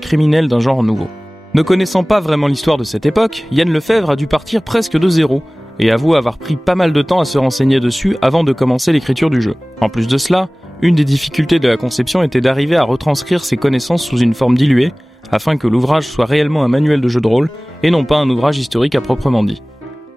criminels d'un genre nouveau. Ne connaissant pas vraiment l'histoire de cette époque, Yann Lefebvre a dû partir presque de zéro, et avoue avoir pris pas mal de temps à se renseigner dessus avant de commencer l'écriture du jeu. En plus de cela, une des difficultés de la conception était d'arriver à retranscrire ses connaissances sous une forme diluée, afin que l'ouvrage soit réellement un manuel de jeu de rôle et non pas un ouvrage historique à proprement dit.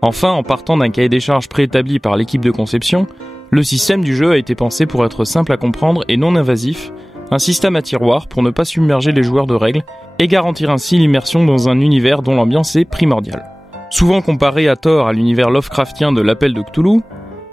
Enfin, en partant d'un cahier des charges préétabli par l'équipe de conception, le système du jeu a été pensé pour être simple à comprendre et non invasif, un système à tiroir pour ne pas submerger les joueurs de règles et garantir ainsi l'immersion dans un univers dont l'ambiance est primordiale. Souvent comparé à tort à l'univers Lovecraftien de l'appel de Cthulhu,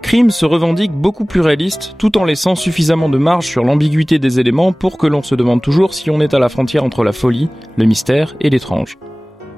Crime se revendique beaucoup plus réaliste tout en laissant suffisamment de marge sur l'ambiguïté des éléments pour que l'on se demande toujours si on est à la frontière entre la folie, le mystère et l'étrange.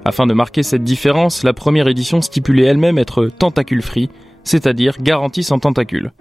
Afin de marquer cette différence, la première édition stipulait elle-même être tentacule free, c'est-à-dire garantie sans tentacule.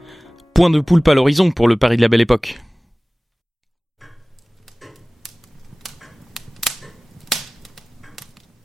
Point de poulpe à l'horizon pour le Paris de la belle époque.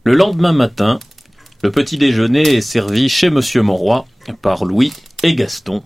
Le lendemain matin, le petit déjeuner est servi chez Monsieur Monroy par Louis et Gaston,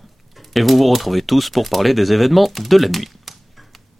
et vous vous retrouvez tous pour parler des événements de la nuit.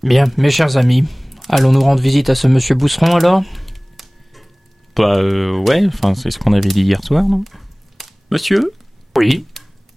Bien, mes chers amis, allons-nous rendre visite à ce monsieur Bousseron alors? Bah euh, ouais, enfin c'est ce qu'on avait dit hier soir, non? Monsieur? Oui.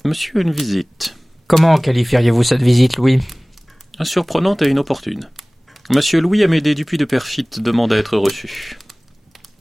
Monsieur, une visite. Comment qualifieriez-vous cette visite, Louis? Surprenante et inopportune. Monsieur Louis Amédée Dupuis de Perfit demande à être reçu.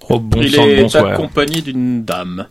Oh bon Il sang est bonsoir. accompagné d'une dame.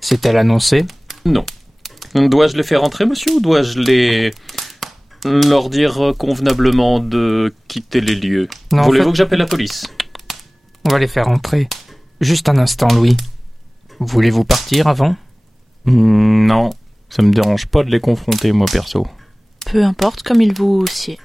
C'est-elle annoncé Non. Dois-je les faire entrer, monsieur, ou dois-je les... leur dire convenablement de quitter les lieux? Voulez-vous fait, que j'appelle la police? on va les faire entrer. Juste un instant, Louis. Voulez-vous partir avant? Hmm, non, ça me dérange pas de les confronter, moi perso. Peu importe, comme il vous sied.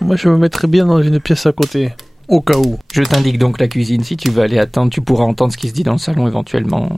Moi, je me mettrais bien dans une pièce à côté. Au cas où. Je t'indique donc la cuisine. Si tu veux aller attendre, tu pourras entendre ce qui se dit dans le salon éventuellement.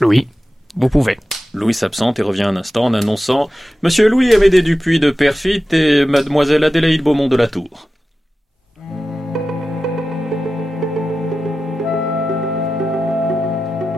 Louis, vous pouvez. Louis s'absente et revient un instant en annonçant Monsieur Louis Amédée Dupuis de Perfit et Mademoiselle Adélaïde Beaumont de la Tour.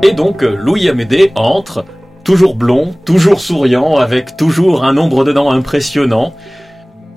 Et donc Louis Amédée entre, toujours blond, toujours souriant, avec toujours un nombre de dents impressionnant.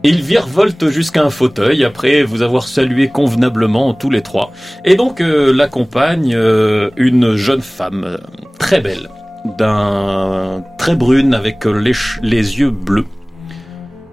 Il virevolte jusqu'à un fauteuil après vous avoir salué convenablement tous les trois. Et donc euh, l'accompagne euh, une jeune femme très belle, d'un très brune avec les, les yeux bleus,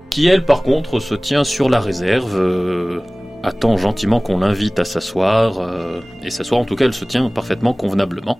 qui elle par contre se tient sur la réserve, euh, attend gentiment qu'on l'invite à s'asseoir, et s'asseoir en tout cas elle se tient parfaitement convenablement.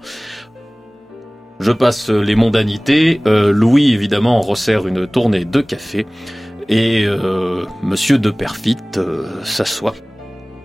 Je passe les mondanités, Louis évidemment resserre une tournée de café, et euh, Monsieur de Perfit euh, s'assoit.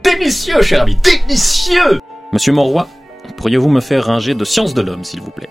Délicieux, cher ami, délicieux Monsieur Monroy, pourriez-vous me faire un jet de science de l'homme, s'il vous plaît?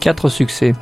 Quatre succès.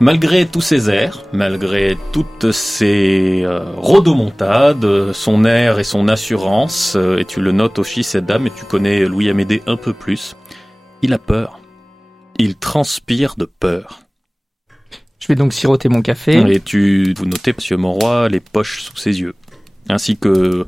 Malgré tous ses airs, malgré toutes ses euh, rodomontades, son air et son assurance, euh, et tu le notes aussi cette dame, et tu connais Louis Amédée un peu plus, il a peur. Il transpire de peur. Je vais donc siroter mon café. Et tu, vous notez, Monsieur Monroy, les poches sous ses yeux. Ainsi que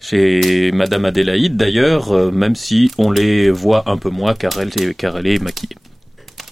chez Madame Adélaïde, d'ailleurs, euh, même si on les voit un peu moins car elle, est- car elle est maquillée.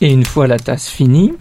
Et une fois la tasse finie,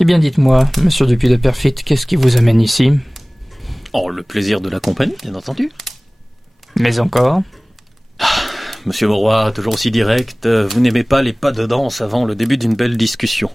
eh bien dites-moi, monsieur Dupuis de Perfit, qu'est-ce qui vous amène ici? Oh, le plaisir de l'accompagner, bien entendu. Mais encore Monsieur Monroy, toujours aussi direct, euh, vous n'aimez pas les pas de danse avant le début d'une belle discussion.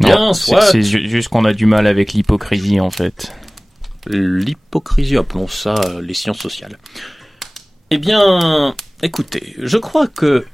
Bien, c'est soit c'est ju- juste qu'on a du mal avec l'hypocrisie en fait. l'hypocrisie, appelons ça euh, les sciences sociales. Eh bien, écoutez, je crois que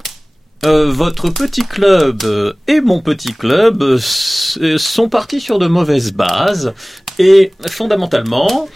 euh, votre petit club euh, et mon petit club sont partis sur de mauvaises bases et fondamentalement,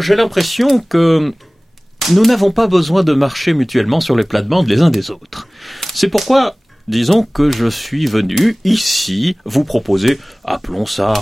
j'ai l'impression que nous n'avons pas besoin de marcher mutuellement sur les plates-bandes les uns des autres. C'est pourquoi, disons que je suis venu ici vous proposer, appelons ça,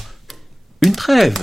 une trêve.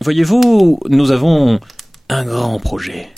Voyez-vous, nous avons un grand projet.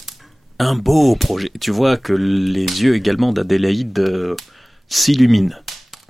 Un beau projet. Tu vois que les yeux également d'Adélaïde euh, s'illuminent.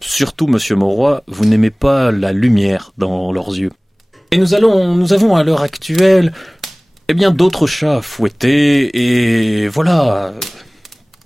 Surtout, monsieur Monroy, vous n'aimez pas la lumière dans leurs yeux. Et nous allons, nous avons à l'heure actuelle, eh bien, d'autres chats à fouetter, et voilà.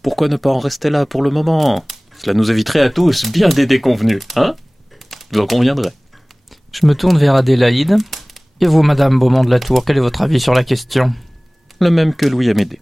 Pourquoi ne pas en rester là pour le moment? Cela nous éviterait à tous bien des déconvenus, hein? Vous en conviendrez. Je me tourne vers Adélaïde. Et vous, madame Beaumont de la Tour, quel est votre avis sur la question? Le même que Louis Amédée.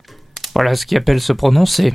Voilà ce qui appelle se prononcer.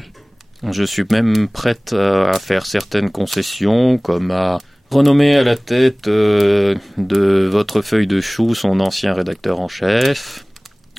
Je suis même prête à à faire certaines concessions, comme à renommer à la tête euh, de votre feuille de chou son ancien rédacteur en chef,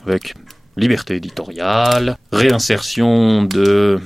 avec liberté éditoriale, réinsertion de...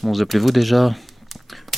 Comment vous appelez-vous déjà?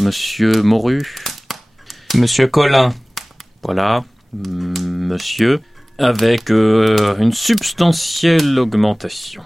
Monsieur Moru Monsieur Colin. Voilà, monsieur, avec euh, une substantielle augmentation.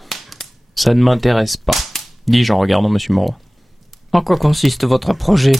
Ça ne m'intéresse pas. Dis-je en regardant Monsieur Moreau. En quoi consiste votre projet?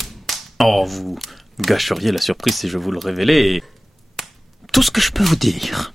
Oh, vous gâcheriez la surprise si je vous le révélais. et Tout ce que je peux vous dire,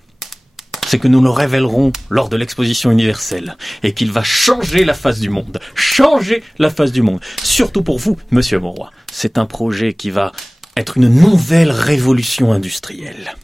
c'est que nous le révélerons lors de l'exposition universelle et qu'il va changer la face du monde. Changer la face du monde. Surtout pour vous, monsieur Monroy. C'est un projet qui va être une nouvelle révolution industrielle.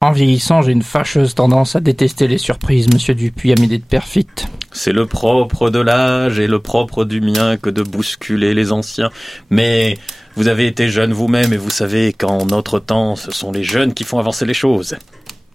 En vieillissant, j'ai une fâcheuse tendance à détester les surprises, monsieur Dupuis, amédée de perfit. C'est le propre de l'âge et le propre du mien que de bousculer les anciens. Mais vous avez été jeune vous-même et vous savez qu'en notre temps, ce sont les jeunes qui font avancer les choses.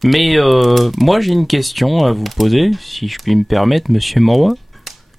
Mais euh, moi j'ai une question à vous poser, si je puis me permettre, Monsieur Moreau.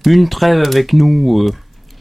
Une trêve avec nous, euh,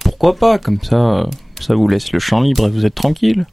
pourquoi pas? Comme ça, euh, ça vous laisse le champ libre et vous êtes tranquille.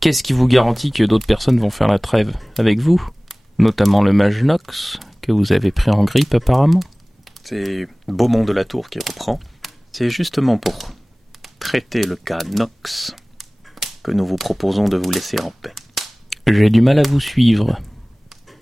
Qu'est-ce qui vous garantit que d'autres personnes vont faire la trêve avec vous? Notamment le mage Nox, que vous avez pris en grippe apparemment. C'est Beaumont de la Tour qui reprend. C'est justement pour traiter le cas Nox que nous vous proposons de vous laisser en paix. J'ai du mal à vous suivre.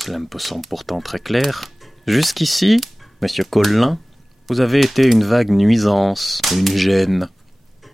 Cela me semble pourtant très clair. Jusqu'ici, monsieur Collin, vous avez été une vague nuisance, une gêne.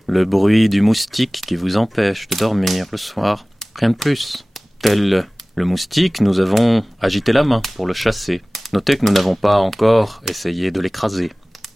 Le bruit du moustique qui vous empêche de dormir le soir. Rien de plus. Tel le moustique, nous avons agité la main pour le chasser. Notez que nous n'avons pas encore essayé de l'écraser.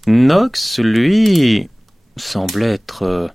Nox, lui, semble être euh,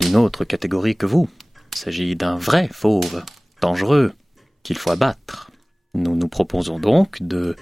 d'une autre catégorie que vous. Il s'agit d'un vrai fauve, dangereux, qu'il faut abattre. Nous nous proposons donc de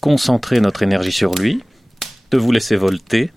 concentrer notre énergie sur lui, de vous laisser volter,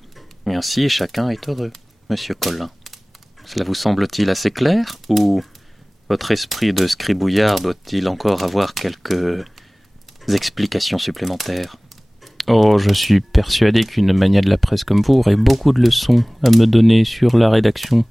et ainsi chacun est heureux, monsieur Collin. Cela vous semble-t-il assez clair ou votre esprit de scribouillard doit-il encore avoir quelques explications supplémentaires? Oh, je suis persuadé qu'une mania de la presse comme vous aurait beaucoup de leçons à me donner sur la rédaction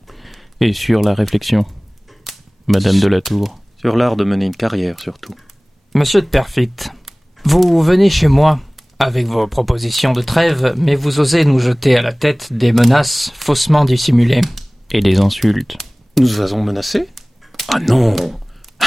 et sur la réflexion. Madame de la Tour. Sur l'art de mener une carrière surtout. Monsieur de perfit, vous venez chez moi avec vos propositions de trêve, mais vous osez nous jeter à la tête des menaces faussement dissimulées. Et des insultes. Nous avons menacé? Ah non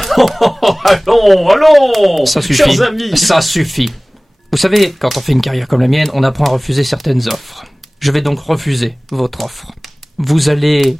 Allons, allons Ça suffit. Chers amis Ça suffit. Vous savez, quand on fait une carrière comme la mienne, on apprend à refuser certaines offres. Je vais donc refuser votre offre. Vous allez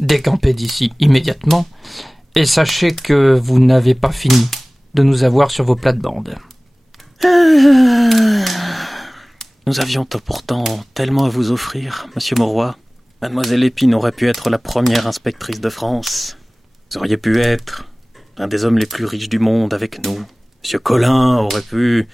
décamper d'ici immédiatement et sachez que vous n'avez pas fini de nous avoir sur vos plates-bandes. Nous avions pourtant tellement à vous offrir, monsieur Mauroy. Mademoiselle Épine aurait pu être la première inspectrice de France. Vous auriez pu être un des hommes les plus riches du monde avec nous. Monsieur Collin aurait pu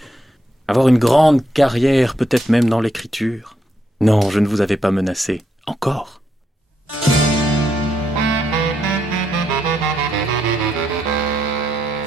avoir une grande carrière, peut-être même dans l'écriture. Non, je ne vous avais pas menacé. Encore.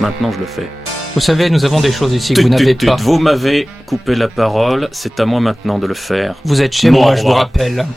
Maintenant, je le fais. Vous savez, nous avons des choses ici que vous n'avez pas. Vous m'avez coupé la parole, c'est à moi maintenant de le faire. Vous êtes chez moi, je vous rappelle.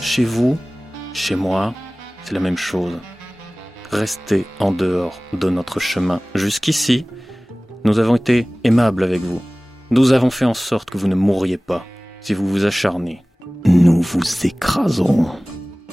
Chez vous, chez moi, c'est la même chose. Restez en dehors de notre chemin. Jusqu'ici, nous avons été aimables avec vous. Nous avons fait en sorte que vous ne mourriez pas si vous vous acharnez. Nous vous écraserons.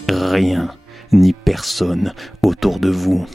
Rien ni personne autour de vous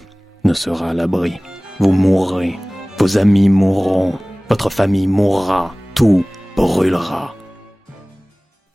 ne sera à l'abri. Vous mourrez. Vos amis mourront. Votre famille mourra. Tout brûlera.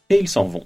Et ils s'en vont.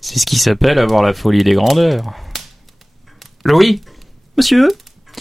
C'est ce qui s'appelle avoir la folie des grandeurs. Louis? Monsieur?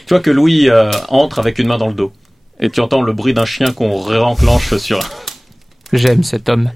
Tu vois que Louis euh, entre avec une main dans le dos. Et tu entends le bruit d'un chien qu'on réenclenche sur... J'aime cet homme.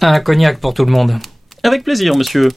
Un cognac pour tout le monde. Avec plaisir, monsieur.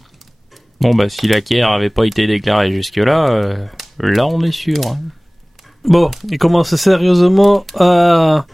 Bon bah si la guerre avait pas été déclarée jusque-là, euh, là on est sûr. hein. Bon, il commence sérieusement à,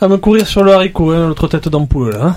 à me courir sur le haricot, hein, l'autre tête d'ampoule, là. hein.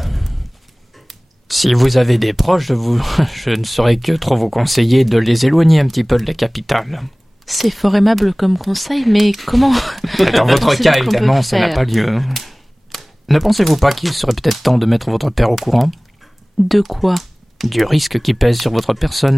Si vous avez des proches, je, vous, je ne saurais que trop vous conseiller de les éloigner un petit peu de la capitale. C'est fort aimable comme conseil, mais comment Dans votre cas, évidemment, ça n'a pas lieu. Ne pensez-vous pas qu'il serait peut-être temps de mettre votre père au courant? De quoi? Du risque qui pèse sur votre personne?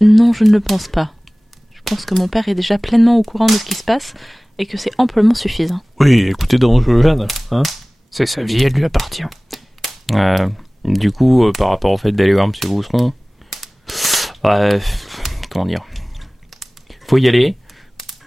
Non, je ne le pense pas. Je pense que mon père est déjà pleinement au courant de ce qui se passe et que c'est amplement suffisant. Oui, écoutez donc, Jeanne. Hein C'est sa vie, elle lui appartient. Euh, du coup, euh, par rapport au fait d'aller voir Monsieur Bousseron, ouais, comment dire, faut y aller.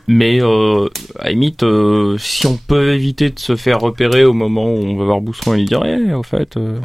Mais euh, à la limite, euh, si on peut éviter de se faire repérer au moment où on va voir Bousseron et lui dire, eh, au fait, euh,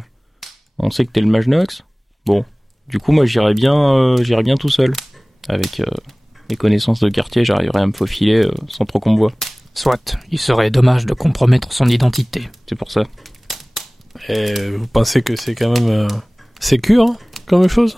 on sait que t'es le mage Nox. Bon, du coup, moi, j'irais bien, euh, j'irais bien tout seul. Avec euh, mes connaissances de quartier, j'arriverais à me faufiler euh, sans trop qu'on me voit. Soit, il serait dommage de compromettre son identité. C'est pour ça. Et vous pensez que c'est quand même euh, sécure hein, comme chose?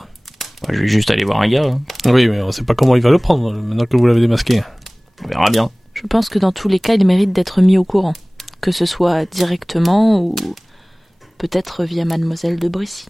Je vais juste aller voir un gars. hein. Oui, mais on sait pas comment il va le prendre maintenant que vous l'avez démasqué. On verra bien. Je pense que dans tous les cas, il mérite d'être mis au courant. Que ce soit directement ou peut-être via mademoiselle de Brissy.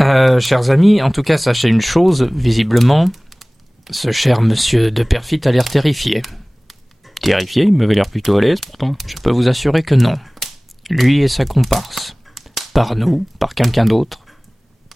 Euh, chers amis, en tout cas, sachez une chose, visiblement, ce cher monsieur de Perfit a l'air terrifié. Terrifié, il m'avait l'air plutôt à l'aise pourtant. Je peux vous assurer que non. Lui et sa comparse. Par nous, par quelqu'un d'autre.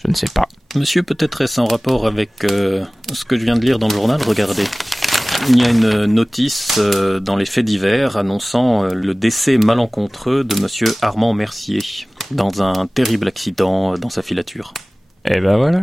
Je ne sais pas. Monsieur, peut-être est-ce en rapport avec euh, ce que je viens de lire dans le journal? Regardez. Il y a une notice euh, dans les faits divers annonçant euh, le décès malencontreux de monsieur Armand Mercier dans un terrible accident euh, dans sa filature. Eh ben voilà.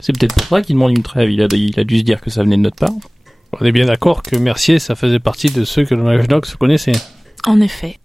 C'est peut-être pour ça qu'il demande une trêve. Il a, il a dû se dire que ça venait de notre part. On est bien d'accord que Mercier, ça faisait partie de ceux que le mage Nox connaissait. En effet,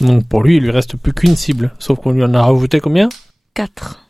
Donc pour lui, il lui reste plus qu'une cible. Sauf qu'on lui en a rajouté combien? 4.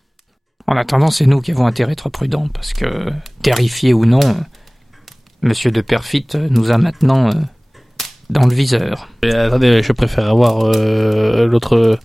En attendant, c'est nous qui avons intérêt à être prudents, parce que, terrifié ou non, monsieur de Perfit nous a maintenant euh, dans le viseur. Et attendez, je préfère avoir euh, l'autre euh,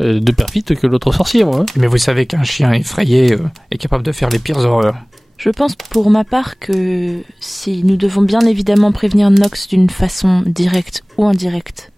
de perfit que l'autre sorcier, moi. hein. Mais vous savez qu'un chien effrayé euh, est capable de faire les pires horreurs. Je pense pour ma part que si nous devons bien évidemment prévenir Nox d'une façon directe ou indirecte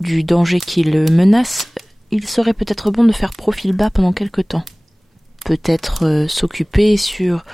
du danger qui le menace, il serait peut-être bon de faire profil bas pendant quelque temps. Peut-être euh, s'occuper sur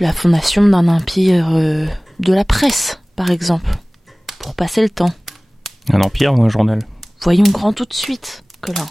la fondation d'un empire euh, de la presse, par exemple, pour passer le temps. Un empire ou un journal? Voyons grand tout de suite, Colin.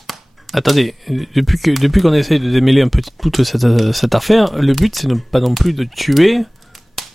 Attendez, euh, depuis que depuis qu'on essaye de démêler un petit peu toute cette, euh, cette affaire, le but c'est pas non plus de tuer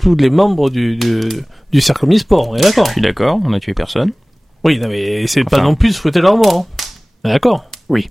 tous les membres du, du, du cercle Omnisport, on est d'accord Je suis d'accord, on a tué personne. Oui, non, mais c'est pas non plus de souhaiter leur mort. hein. On est d'accord Oui.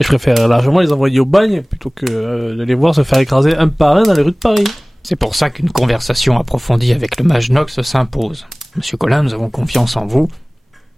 Je préfère largement les envoyer au bagne plutôt que euh, de les voir se faire écraser un par un dans les rues de Paris. C'est pour ça qu'une conversation approfondie avec le mage Nox s'impose. Monsieur Colin, nous avons confiance en vous.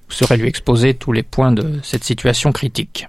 Vous saurez lui exposer tous les points de cette situation critique.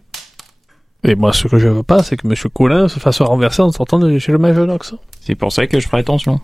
Et moi, ce que je veux pas, c'est que Monsieur Colin se fasse renverser en sortant de chez le mage Nox. C'est pour ça que je ferai attention.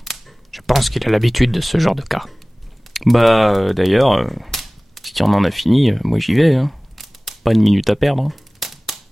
Je pense qu'il a l'habitude de ce genre de cas. Bah, euh, d'ailleurs, euh, si on en a fini, euh, moi j'y vais. Hein. Pas une minute à perdre. hein.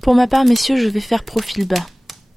Pour ma part, messieurs, je vais faire profil bas.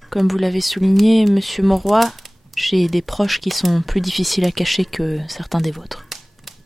Comme vous l'avez souligné, monsieur Mauroy, j'ai des proches qui sont plus difficiles à cacher que certains des vôtres.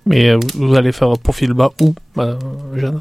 Mais euh, vous allez faire profil bas où, euh, Jeanne?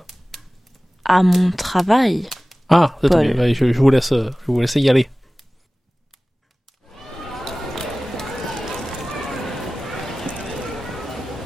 À mon travail, Ah, ouais, je, je vous laisse, euh, je vous laisse y aller.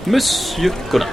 Monsieur Colin,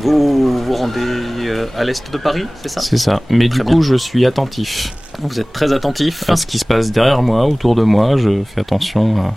vous vous rendez euh, à l'est de Paris, c'est ça? C'est ça. Mais Très du bien. coup, je suis attentif Vous êtes très attentif. à ce qui se passe derrière moi, autour de moi. Je fais attention à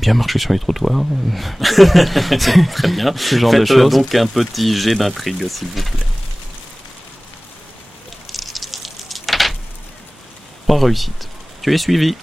bien marcher sur les trottoirs, très bien. ce genre Faites de euh, choses. donc un petit jet d'intrigue, s'il vous plaît. Pas réussite. Tu es suivi.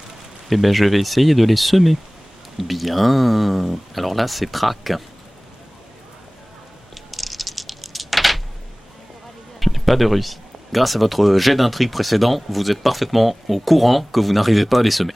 Et ben, je vais essayer de les semer. Bien. Alors là, c'est trac. Je n'ai pas de réussite. Grâce à votre jet d'intrigue précédent, vous êtes parfaitement au courant que vous n'arrivez pas à les semer.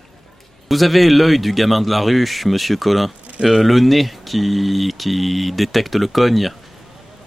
Vous avez l'œil du gamin de la rue, monsieur Colin. Euh, le nez qui, qui détecte le cogne.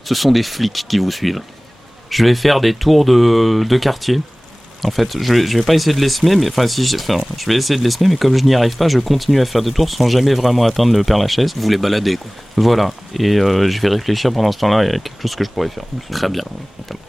Ce sont des flics qui vous suivent. Je vais faire des tours de, de quartier. En fait, je, je vais pas essayer de les semer, mais enfin, si, je- enfin, je vais essayer de les semer, mais comme je n'y arrive pas, je continue à faire des tours sans jamais vraiment atteindre le Père Lachaise. Vous les baladez, quoi. Voilà. Et euh, je vais réfléchir pendant ce temps-là, il y a quelque chose que je pourrais faire. Très bien.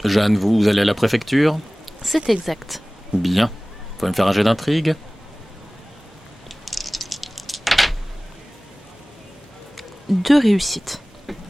Jeanne, vous, vous allez à la préfecture? C'est exact. Bien. Vous pouvez me faire un jet d'intrigue? Deux réussites.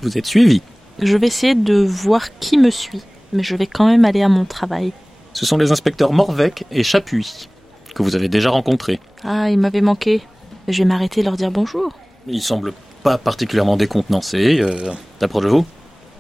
Vous êtes suivi. Je vais essayer de voir qui me suit, mais je vais quand même aller à mon travail. Ce sont les inspecteurs Morvec et Chapuis. que vous avez déjà rencontrés. Ah, il m'avait manqué. Je vais m'arrêter et leur dire bonjour. Ils semblent pas particulièrement décontenancés. Euh, Approchez-vous.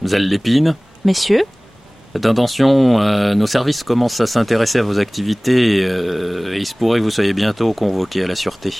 Zelle Lépine. Messieurs, Faites attention, euh, nos services commencent à s'intéresser à vos activités euh, et il se pourrait que vous soyez bientôt convoqués à la sûreté.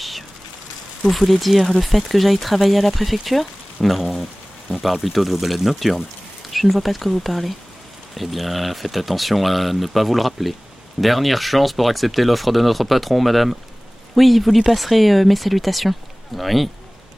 Vous voulez dire le fait que j'aille travailler à la préfecture? Non, on parle plutôt de vos balades nocturnes. Je ne vois pas de quoi vous parlez. Eh bien, faites attention à ne pas vous le rappeler. Dernière chance pour accepter l'offre de notre patron, madame. Oui, vous lui passerez euh, mes salutations. Oui.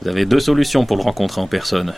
Vous avez deux solutions pour le rencontrer en personne.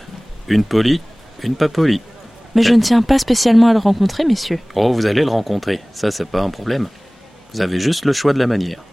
Une polie, une pas polie. Mais je ne tiens pas spécialement à le rencontrer, messieurs. Oh, vous allez le rencontrer. Ça, c'est pas un problème. Vous avez juste le choix de la manière.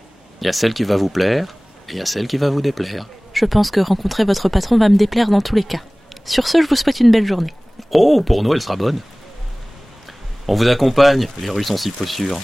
Il y a celle qui va vous plaire et a celle qui va vous déplaire. Je pense que rencontrer votre patron va me déplaire dans tous les cas. Sur ce, je vous souhaite une belle journée. Oh, pour nous, elle sera bonne. On vous accompagne, les rues sont si peu sûres.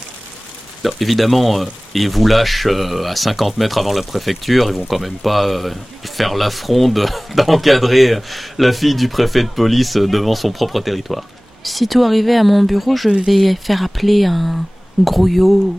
Non, évidemment, euh, ils vous lâchent euh, à 50 mètres avant la préfecture, ils vont quand même pas euh, faire l'affront de- d'encadrer la fille du préfet de police devant son propre territoire. Sitôt arrivé à mon bureau, je vais faire appeler un grouillot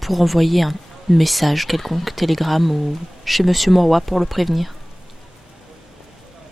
pour envoyer un message quelconque, télégramme ou chez Monsieur Moroy pour le prévenir.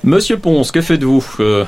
Monsieur Ponce, que faites-vous Euh,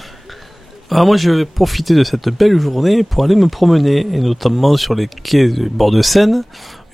Ah, moi, je vais profiter de cette belle journée pour aller me promener, et notamment sur les quais du bord de Seine,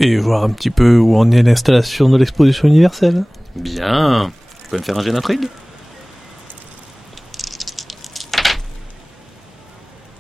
et voir un petit peu où en est l'installation de l'exposition universelle. Bien. Vous pouvez me faire un jet d'intrigue?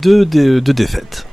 Deux, dé- deux défaites.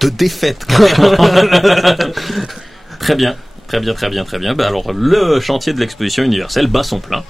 De défaite. très bien, très bien, très bien, très bien. Bah alors, le chantier de l'exposition universelle bat son plein.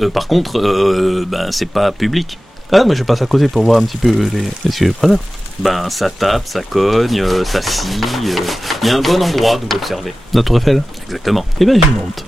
Euh, par contre, euh, ben, c'est pas public. Ah, moi, je passe à côté pour voir un petit peu les, les surpreneurs. Ben, ça tape, ça cogne, euh, ça scie. euh. Il y a un bon endroit d'où l'observer. La Tour Eiffel. Exactement. Eh ben, j'y monte.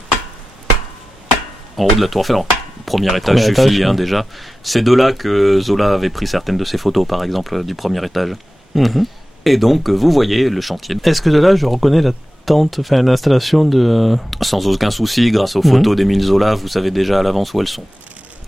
En haut de la tour Eiffel. en Premier étage Premier suffit, étage, hein, ouais. déjà. C'est de là que Zola avait pris certaines de ses photos, par exemple, du premier étage. Mhm. Et donc, vous voyez le chantier Est-ce que de là, je reconnais la tente, enfin, l'installation de... sans aucun souci, grâce aux Mhm. photos d'Émile Zola, vous savez déjà à l'avance où elles sont.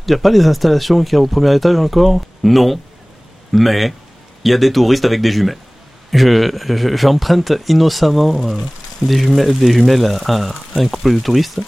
Il n'y a pas les installations qu'il y a au premier étage encore? Non, mais il y a des touristes avec des jumelles. je, je- J'emprunte innocemment euh, des jumelles, des jumelles à, à un couple de touristes.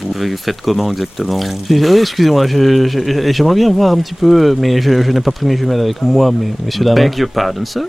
Vous faites comment exactement? Oui, excusez-moi, j'aimerais bien voir un petit peu, mais je, je n'ai pas pris mes jumelles avec moi, mais messieurs, dames. Beg your pardon, sir.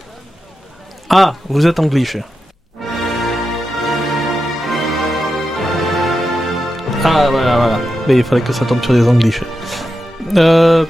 Ah, vous êtes anglish. Ah, voilà, voilà. Mais il fallait que ça tombe sur des anglish. Euh,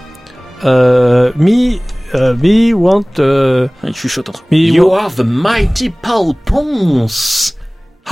euh, me, euh, me want, euh, Il chuchote entre Me You wa- are the mighty Paul Ponce.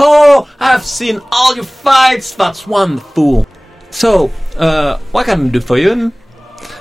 Oh, I've seen all your fights. That's wonderful. So, uh, what can I do for you,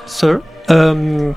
sir? um,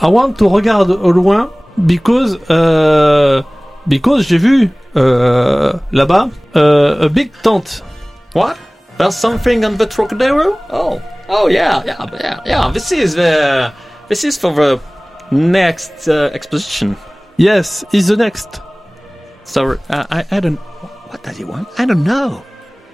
I want to regarde au loin because, euh, because j'ai vu, euh, là-bas, euh, a big tent. What? There's something on the Trocadero? Oh, oh yeah, yeah, yeah, yeah. This is uh, this is for the next uh, exposition. Yes, is the next. Sorry, uh, I I don't. What does he want? I don't know.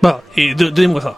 Bah, donnez-moi ça.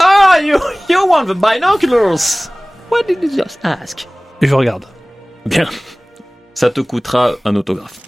Ah, you you want the binoculars? What did you just ask? Et je regarde. Bien. Ça te coûtera un autographe.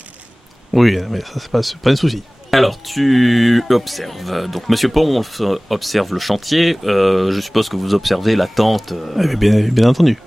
Oui, mais ça, c'est pas, pas un souci. Alors, tu observes. Donc, Monsieur Ponce observe le chantier. Euh, je suppose que vous observez la tente. euh, Eh bien, bien entendu.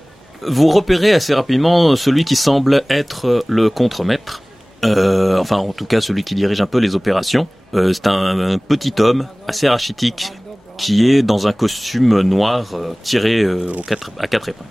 Vous repérez assez rapidement celui qui semble être le contremaître. Euh, enfin, en tout cas, celui qui dirige un peu les opérations. Euh, c'est un, un petit homme assez rachitique qui est dans un costume noir tiré aux quatre, à quatre épingles.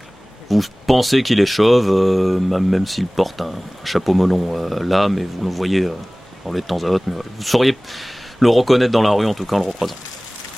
Vous pensez qu'il est chauve, même s'il porte un, chapeau melon là, mais vous le voyez les temps à autre. Mais voilà. Vous sauriez le reconnaître dans la rue, en tout cas en le recroisant.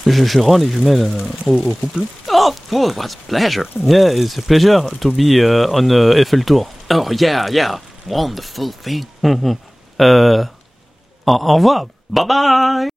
Je, je rends les jumelles euh, au, au couple. Oh, oh, what a pleasure! Yeah, it's a pleasure to be uh, on uh, Eiffel Tour. Oh, yeah, yeah, wonderful thing. Mhm. Euh, au, au revoir. Bye bye!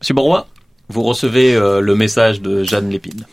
Monsieur Bourrois, vous recevez euh, le message de Jeanne Lépine.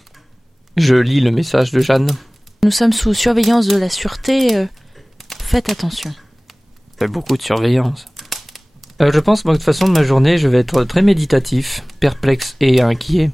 Je lis le message de Jeanne. Nous sommes sous surveillance de la sûreté. euh, faites attention. Fait beaucoup de surveillance. Euh, je pense, moi, que de toute façon, de ma journée, je vais être très méditatif, perplexe et inquiet.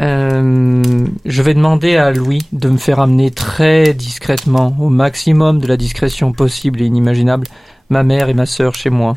Euh, je vais demander à Louis de me faire amener très discrètement, au maximum de la discrétion possible et inimaginable, Ma mère et ma sœur chez moi.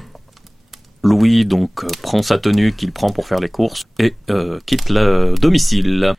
Louis donc euh, prend sa tenue qu'il prend pour faire les courses et euh, quitte le domicile.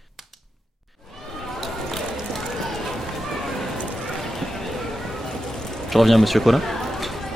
Je reviens, monsieur Colin.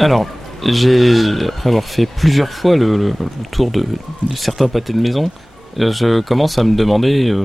Alors, j'ai, après avoir fait plusieurs fois le, tour de, certains pâtés de maison, euh, je commence à me demander euh,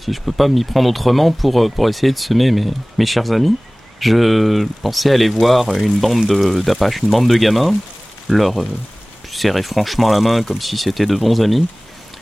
si je peux pas m'y prendre autrement pour, euh, pour essayer de semer mes, mes chers amis. Je pensais aller voir une bande de- d'Apaches, une bande de gamins, leur serrer franchement la main comme si c'était de bons amis,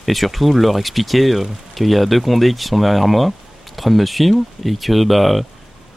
et surtout leur expliquer qu'il y a deux condés qui sont derrière moi, en train de me suivre, et que bah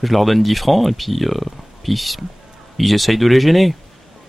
je leur donne 10 francs, et puis, puis ils essayent de les gêner.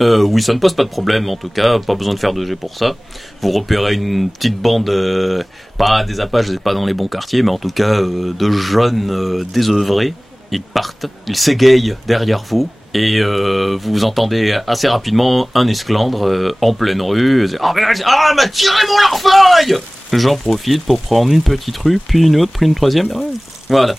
Euh, oui, ça ne pose pas de problème en tout cas, pas besoin de faire de jet pour ça. Vous repérez une petite bande, euh, pas des apaches, vous n'êtes pas dans les bons quartiers, mais en tout cas euh, de jeunes euh, désœuvrés. Ils partent, ils s'égayent derrière vous, et euh, vous entendez assez rapidement un esclandre euh, en pleine rue. Ah, mais, ah, elle m'a tiré mon larfeuille J'en profite pour prendre une petite rue, puis une autre, puis une troisième, ouais. Voilà,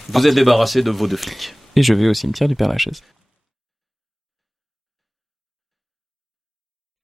vous êtes débarrassé de vos deux flics. et je vais au cimetière du Père Lachaise.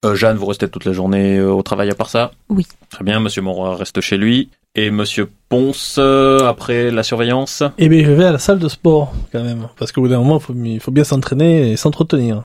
Euh, Jeanne, vous restez toute la journée euh, au travail à part ça? Oui. Très bien, monsieur Monroy reste chez lui. Et monsieur Ponce, euh, après la surveillance? Eh bien, je vais à la salle de sport, quand même. Parce qu'au bout d'un moment, il faut, il faut bien s'entraîner et s'entretenir.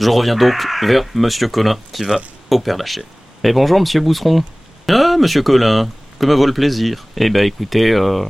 Je reviens donc vers Monsieur Colin qui va au Père Lachaise. Et bonjour, monsieur Bousseron. Ah, Monsieur Colin, que me vaut le plaisir? Eh ben écoutez, euh,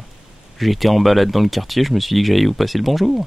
j'étais en balade dans le quartier, je me suis dit que j'allais vous passer le bonjour.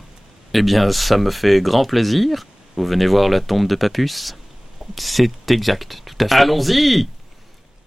Eh bien, ça me fait grand plaisir. Vous venez voir la tombe de Papus? C'est exact, tout à fait. Allons-y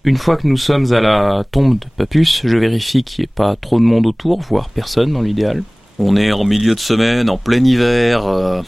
Une fois que nous sommes à la tombe de Papus, je vérifie qu'il n'y ait pas trop de monde autour, voire personne dans l'idéal. On est en milieu de semaine, en plein hiver. Euh,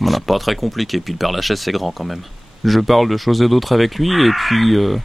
Voilà. Pas très compliqué. Puis le Père Lachaise, c'est grand quand même. Je parle de choses et d'autres avec lui, et puis euh,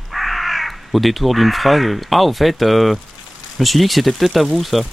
au détour d'une phrase, ah au fait, euh, je me suis dit que c'était peut-être à vous ça.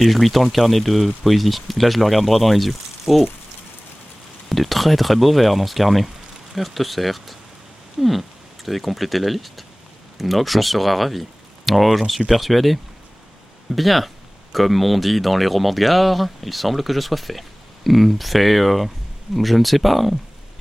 Et je lui tends le carnet de poésie. Et là, je le regarde droit dans les yeux. Oh, De très très beaux vers dans ce carnet. certes, certes. Hmm, vous avez complété la liste Nox Je- en sera ravi. Oh, j'en suis persuadé. Bien. Comme on dit dans les romans de gare, il semble que je sois fait. Hmm, Fait, euh, je ne sais pas.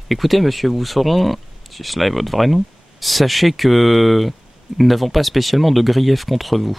Écoutez, monsieur Bousseron, si cela est votre vrai nom, sachez que nous n'avons pas spécialement de grief contre vous.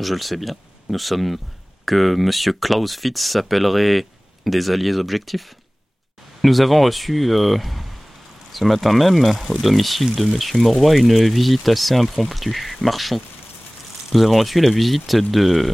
Je le sais bien. Nous sommes que Monsieur Klaus Fitz s'appellerait des alliés objectifs. Nous avons reçu euh, ce matin même, au domicile de monsieur Mauroy, une visite assez impromptue. Marchons. Nous avons reçu la visite de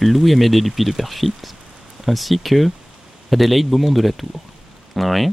Louis-Amédée Dupuis de Perfit, ainsi que Adélaïde Beaumont de la Tour. Oui.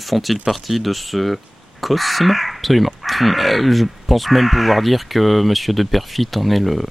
Font-ils partie de ce cosme? Absolument. Hmm. Euh, je pense même pouvoir dire que monsieur de Perfit en est le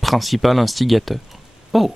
principal instigateur. Oh.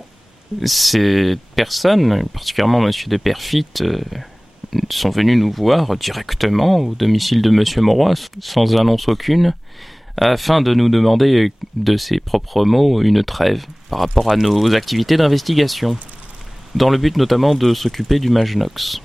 Ces personnes, particulièrement monsieur de Perfit, euh, sont venus nous voir directement au domicile de monsieur Mauroy, sans annonce aucune, afin de nous demander, de ses propres mots, une trêve par rapport à nos activités d'investigation, dans le but notamment de s'occuper du mage Nox.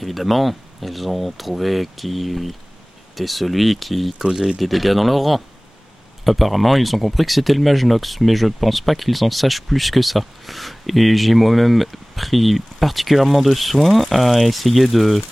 Évidemment, ils ont trouvé qui était celui qui causait des dégâts dans leur rang. Apparemment, ils ont compris que c'était le mage Nox, mais je pense pas qu'ils en sachent plus que ça. Et j'ai moi-même pris particulièrement de soin à essayer de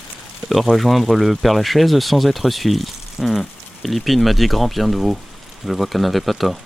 rejoindre le Père Lachaise sans être suivi. Hmm. Philippine m'a dit grand bien de vous. Je vois qu'elle n'avait pas tort.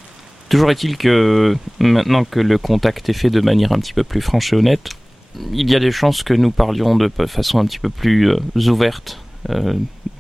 Toujours est-il que maintenant que le contact est fait de manière un petit peu plus franche et honnête, il y a des chances que nous parlions de façon un petit peu plus euh, ouverte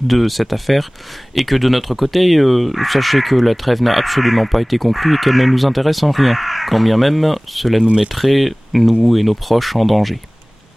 de cette affaire et que de notre côté, euh, sachez que la trêve n'a absolument pas été conclue et qu'elle ne nous intéresse en rien, quand bien même cela nous mettrait, nous et nos proches, en danger.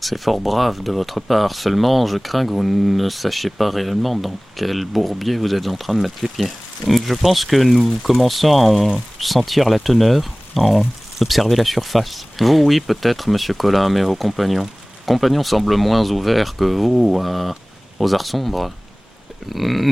C'est fort brave de votre part, seulement je crains que vous ne sachiez pas réellement dans quel bourbier vous êtes en train de mettre les pieds. Je pense que nous commençons à en sentir la teneur, à en observer la surface. Vous, oui, peut-être, monsieur Colin, mais vos compagnons. Compagnons semblent moins ouverts que vous à- aux arts sombres.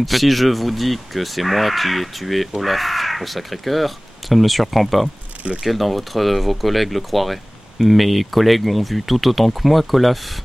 Si je vous dis que c'est moi qui ai tué Olaf au Sacré-Cœur, Ça ne me surprend pas. lequel dans votre, vos collègues le croirait? Mes collègues ont vu tout autant que moi qu'Olaf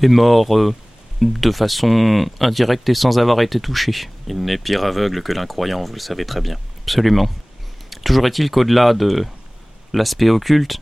est mort euh, de façon indirecte et sans avoir été touché. Il n'est pire aveugle que l'incroyant, vous le savez très bien. Absolument. Toujours est-il qu'au-delà de l'aspect occulte,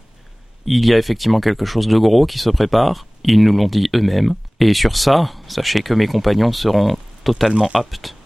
il y a effectivement quelque chose de gros qui se prépare. Ils nous l'ont dit eux-mêmes. Et sur ça, sachez que mes compagnons seront totalement aptes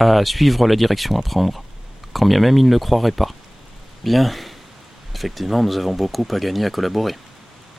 à suivre la direction à prendre, quand bien même ils ne croiraient pas. Bien. Effectivement, nous avons beaucoup à gagner à collaborer.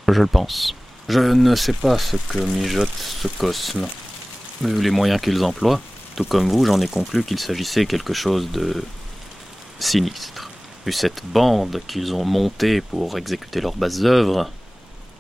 Je le pense. Je ne sais pas ce que mijote ce cosme. Vu les moyens qu'ils emploient, tout comme vous, j'en ai conclu qu'il s'agissait quelque chose de sinistre. Vu cette bande qu'ils ont montée pour exécuter leurs basses œuvres,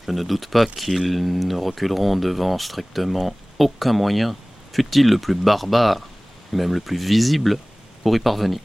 je ne doute pas qu'ils ne reculeront devant strictement aucun moyen, fût-il le plus barbare, même le plus visible, pour y parvenir.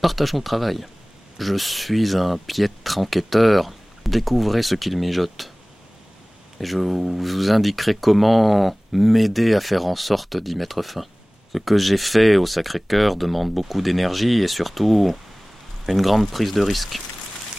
Partageons le travail. Je suis un piètre enquêteur. Découvrez ce qu'ils mijotent. Et je vous indiquerai comment m'aider à faire en sorte d'y mettre fin. Ce que j'ai fait au Sacré-Cœur demande beaucoup d'énergie et surtout une grande prise de risque.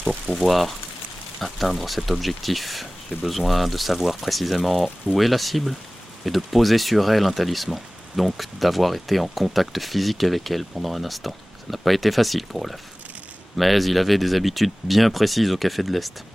Pour pouvoir atteindre cet objectif, j'ai besoin de savoir précisément où est la cible et de poser sur elle un talisman. Donc d'avoir été en contact physique avec elle pendant un instant. Ça n'a pas été facile pour Olaf. Mais il avait des habitudes bien précises au Café de l'Est.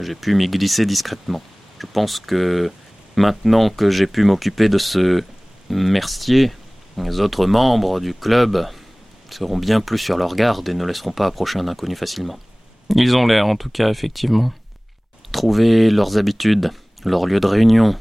J'ai pu m'y glisser discrètement. Je pense que maintenant que j'ai pu m'occuper de ce Mercier, les autres membres du club seront bien plus sur leur garde et ne laisseront pas approcher un inconnu facilement. Ils ont l'air, en tout cas, effectivement. Trouver leurs habitudes, leur lieu de réunion,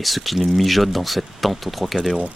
et ce qu'ils mijotent dans cette tente au Trocadéro.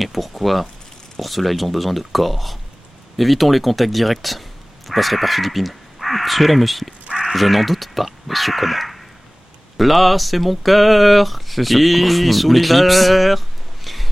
Et pourquoi? Pour cela, ils ont besoin de corps. Évitons les contacts directs. Vous passerez par Philippines. Cela, monsieur. Je n'en doute pas, monsieur Conan. Là, c'est mon cœur qui, sous l'hiver,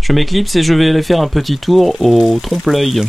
Je m'éclipse et je vais aller faire un petit tour au trompe-l'œil.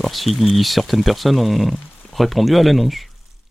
Voir si certaines personnes ont répondu à l'annonce.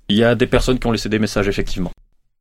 Il y a des personnes qui ont laissé des messages, effectivement.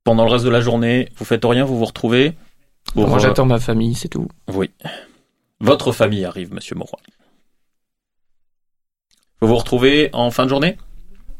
Pendant le reste de la journée, vous faites rien, vous vous retrouvez. pour, Moi, j'attends ma famille, c'est tout. Oui. Votre famille arrive, monsieur Mauroy. Vous vous retrouvez en fin de journée?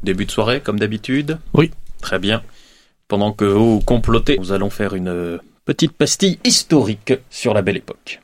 Début de soirée, comme d'habitude? Oui. Très bien. Pendant que vous complotez, nous allons faire une euh, petite pastille historique sur la belle époque.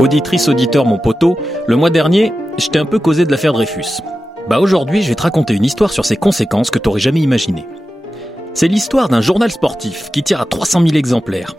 Auditrice, auditeur, mon poteau, le mois dernier, je t'ai un peu causé de l'affaire Dreyfus. Bah aujourd'hui, je vais te raconter une histoire sur ses conséquences que t'aurais jamais imaginées. C'est l'histoire d'un journal sportif qui tire à 300 000 exemplaires.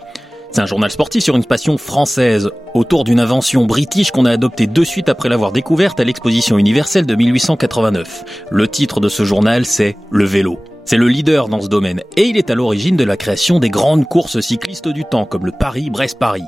C'est un journal sportif sur une passion française, autour d'une invention british qu'on a adoptée de suite après l'avoir découverte à l'exposition universelle de 1889. Le titre de ce journal, c'est Le vélo. C'est le leader dans ce domaine, et il est à l'origine de la création des grandes courses cyclistes du temps, comme le Paris-Brest-Paris.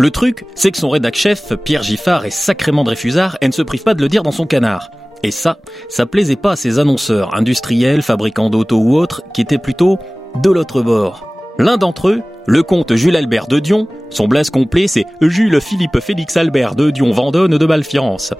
Le truc, c'est que son rédac-chef, Pierre Giffard, est sacrément Dreyfusard et ne se prive pas de le dire dans son canard. Et ça, ça plaisait pas à ses annonceurs, industriels, fabricants d'auto ou autres, qui étaient plutôt de l'autre bord. L'un d'entre eux, le comte Jules Albert de Dion, son blaze complet c'est Jules Philippe Félix Albert de Dion Vendône de Malfiance.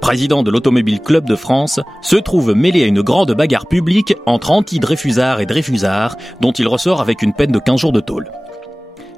Président de l'Automobile Club de France, se trouve mêlé à une grande bagarre publique entre anti-Dreyfusards et Dreyfusards, dont il ressort avec une peine de 15 jours de tôle.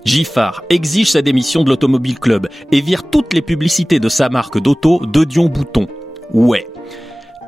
Giffard exige sa démission de l'Automobile Club et vire toutes les publicités de sa marque d'auto de Dion Bouton. Ouais.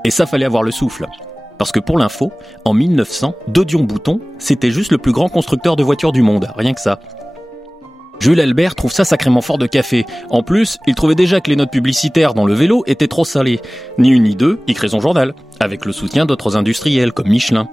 Et ça fallait avoir le souffle. Parce que pour l'info, en 1900, Dodion Bouton, c'était juste le plus grand constructeur de voitures du monde, rien que ça. Jules Albert trouve ça sacrément fort de café. En plus, il trouvait déjà que les notes publicitaires dans le vélo étaient trop salées. Ni une ni deux, il crée son journal, avec le soutien d'autres industriels comme Michelin.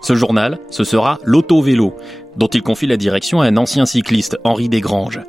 Ce journal, ce sera l'Auto-Vélo, dont il confie la direction à un ancien cycliste, Henri Desgranges.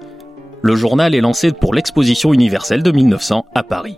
Le journal est lancé pour l'exposition universelle de 1900 à Paris.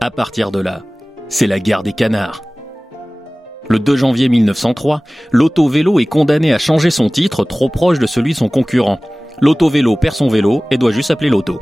À partir de là, c'est la guerre des canards. Le 2 janvier 1903, l'auto-vélo est condamné à changer son titre trop proche de celui de son concurrent. L'auto-vélo perd son vélo et doit juste s'appeler l'auto.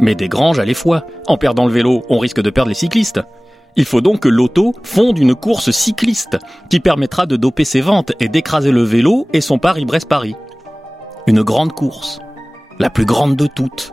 Mais Desgranges a les foi. En perdant le vélo, on risque de perdre les cyclistes. Il faut donc que l'auto fonde une course cycliste qui permettra de doper ses ventes et d'écraser le vélo et son Paris-Brest-Paris. Une grande course. La plus grande de toutes.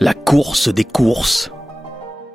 La course des courses.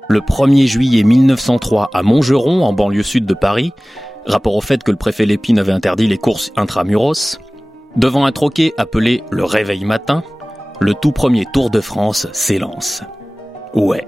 Le 1er juillet 1903 à Montgeron, en banlieue sud de Paris, rapport au fait que le préfet Lépine avait interdit les courses intramuros, devant un troquet appelé le Réveil Matin, le tout premier Tour de France s'élance. Ouais.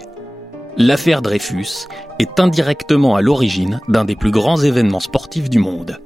L'affaire Dreyfus est indirectement à l'origine d'un des plus grands événements sportifs du monde.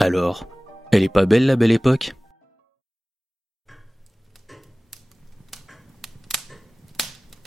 Alors, elle est pas belle la belle époque?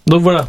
Donc voilà.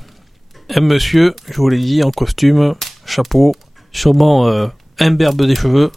Un monsieur, je vous l'ai dit, en costume, chapeau, sûrement euh, imberbe des cheveux,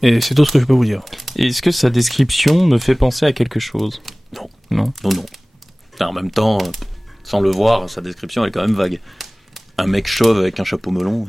et c'est tout ce que je peux vous dire. Est-ce que sa description me fait penser à quelque chose? Non. Non? Non, non. Enfin, en même temps, euh, sans le voir, sa description elle est quand même vague. Un mec chauve avec un chapeau melon.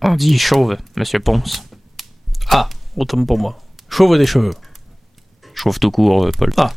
On dit chauve, monsieur Ponce. Autant pour moi. Chauve des cheveux. Chauve tout court, euh, Paul. Ah.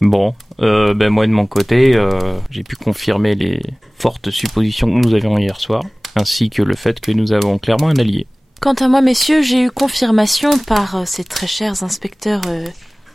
Bon, euh, ben moi de mon côté, euh, j'ai pu confirmer les fortes suppositions que nous avions hier soir, ainsi que le fait que nous avons clairement un allié. Quant à moi, messieurs, j'ai eu confirmation par euh, ces très chers inspecteurs euh,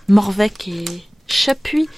Morvec et Chapuis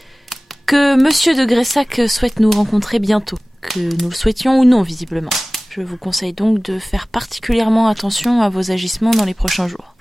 que Monsieur de Gressac souhaite nous rencontrer bientôt, que nous le souhaitions ou non, visiblement. Je vous conseille donc de faire particulièrement attention à vos agissements dans les prochains jours.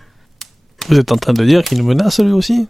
Vous êtes en train de dire qu'il nous menace lui aussi?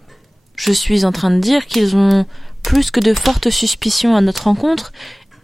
Je suis en train de dire qu'ils ont plus que de fortes suspicions à notre rencontre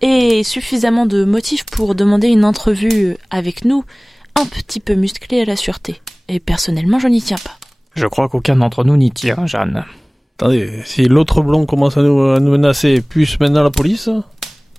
et suffisamment de motifs pour demander une entrevue avec nous, un petit peu musclée à la sûreté. Et personnellement, je n'y tiens pas. Je crois qu'aucun d'entre nous n'y tire, Jeanne. Attendez, si l'autre blond commence à nous, à nous menacer, plus maintenant la police,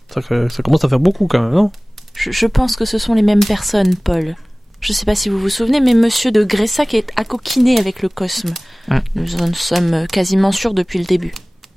ça, commence à faire beaucoup quand même, non? Je, je pense que ce sont les mêmes personnes, Paul. Je sais pas si vous vous souvenez, mais Monsieur de Gressac est à coquiner avec le Cosme. Hein. Nous en sommes quasiment sûrs depuis le début.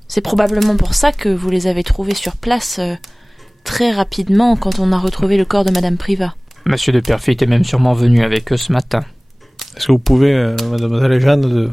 C'est probablement pour ça que vous les avez trouvés sur place euh, très rapidement quand on a retrouvé le corps de Madame Priva. Monsieur de Perfit était même sûrement venu avec eux ce matin. Est-ce que vous pouvez, euh, mademoiselle Jeanne, de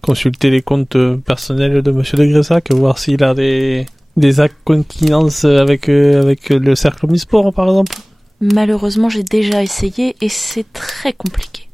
consulter les comptes euh, personnels de monsieur de Gressac, voir s'il a des, des acquaintances avec, euh, avec le cercle omnisport, par exemple Malheureusement, j'ai déjà essayé et c'est très compliqué.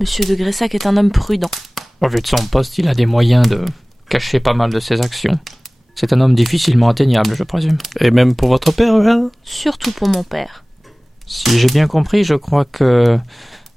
Monsieur de Gressac est un homme prudent. Au vu de son poste, il a des moyens de cacher pas mal de ses actions. C'est un homme difficilement atteignable, je présume. Et même pour votre père, Jeanne Surtout pour mon père. Si j'ai bien compris, je crois que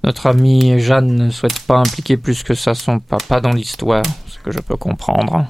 notre amie Jeanne ne souhaite pas impliquer plus que ça son papa dans l'histoire, ce que je peux comprendre.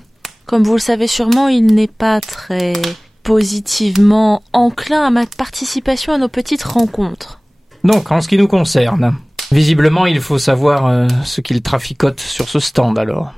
Comme vous le savez sûrement, il n'est pas très positivement enclin à ma participation à nos petites rencontres. Donc, en ce qui nous concerne, visiblement, il faut savoir euh, ce qu'il traficote sur ce stand alors.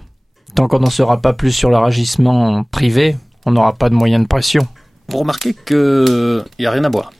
Tant qu'on n'en saura pas plus sur leur agissement privé, on n'aura pas de moyens de pression. Vous remarquez que y a rien à boire.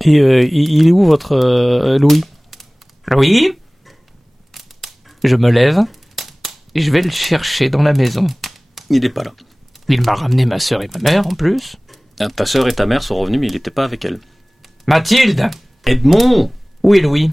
Et euh, il il est où votre euh, Louis? Louis Je me lève et je vais le chercher dans la maison. Il est pas là. Il m'a ramené ma sœur et ma mère en plus. Ah, Ta sœur et ta mère sont revenus, mais il n'était pas avec elle. Mathilde Edmond Où est Louis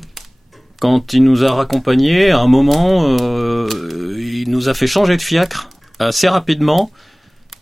Quand il nous a raccompagnés, à un moment, euh, il nous a fait changer de fiacre assez rapidement.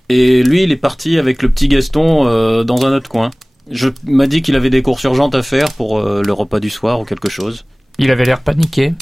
Et lui, il est parti avec le petit Gaston euh, dans un autre coin. Je m'a dit qu'il avait des courses urgentes à faire pour euh, le repas du soir ou quelque chose. Il avait l'air paniqué.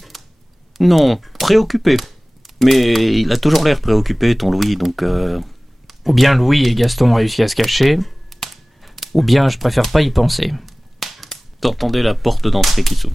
Non, préoccupé. Mais il a toujours l'air préoccupé, ton Louis, donc... euh, Ou bien Louis et Gaston ont réussi à se cacher, ou bien je préfère pas y penser. T'entendais la porte d'entrée qui s'ouvre.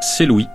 C'est Louis,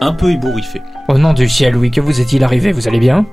un peu ébouriffé. Au nom du ciel, Louis, que vous est-il arrivé? Vous allez bien?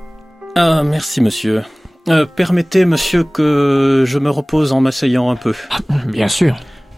Ah, merci monsieur. Euh, permettez monsieur que je me repose en m'asseyant un peu. Bien sûr.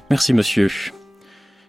Merci monsieur.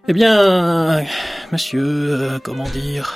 Eh bien, monsieur, euh, comment dire?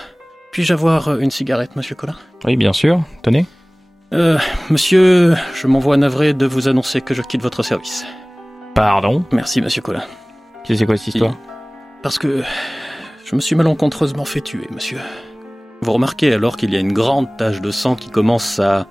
Puis-je avoir une cigarette, monsieur Collin? Oui, bien sûr. Tenez. Euh, monsieur, je m'envoie navré de vous annoncer que je quitte votre service. Pardon? Merci, monsieur Collin. Tu sais quoi cette histoire? Parce que je me suis malencontreusement fait tuer, monsieur. Vous remarquez alors qu'il y a une grande tache de sang qui commence à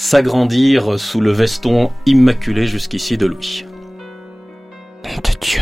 s'agrandir sous le veston immaculé jusqu'ici de Louis. Nom de Dieu.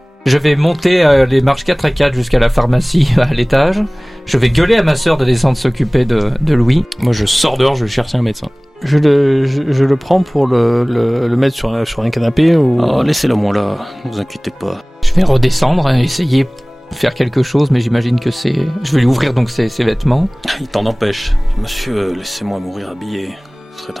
Je vais monter euh, les marches 4 à 4 jusqu'à la pharmacie à l'étage. Je vais gueuler à ma sœur de descendre s'occuper de, de Louis. Moi, je sors dehors, je vais chercher un médecin. je le, je, je le prends pour le, le, le mettre sur un, sur un canapé ou... Oh, laissez-le moi là, ne vous inquiétez pas. Je vais redescendre et essayer de faire quelque chose, mais j'imagine que c'est... Je vais lui ouvrir donc ses, ses vêtements. Il t'en empêche. Monsieur, laissez-moi mourir habillé. Ce serait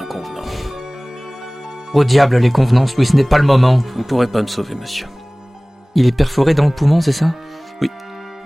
inconvenant. Au diable les convenances, Louis, ce n'est pas le moment. Vous ne pourrez pas me sauver, monsieur. Il est perforé dans le poumon, c'est ça?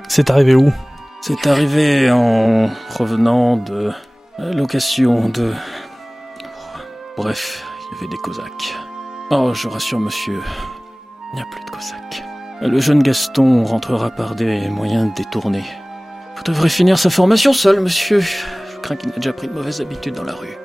C'est arrivé où? C'est arrivé en revenant de la location de... Bref, il y avait des Cosaques. Oh, je rassure monsieur, il n'y a plus de Cosaques. Le jeune Gaston rentrera par des moyens détournés. Vous devrez finir sa formation seul, monsieur. Je crains qu'il n'ait déjà pris de mauvaises habitudes dans la rue.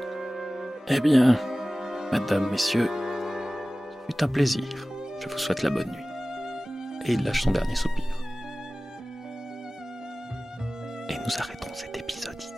Eh bien, Madame, messieurs, c'est un plaisir. Je vous souhaite la bonne nuit. Et il lâche son dernier soupir. Et nous arrêterons cet épisode ici.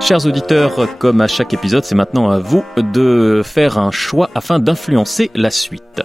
Chers auditeurs, comme à chaque épisode, c'est maintenant à vous de faire un choix afin d'influencer la suite.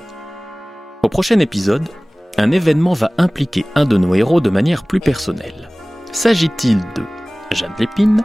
Au prochain épisode, un événement va impliquer un de nos héros de manière plus personnelle. S'agit-il de Jeanne Lépine,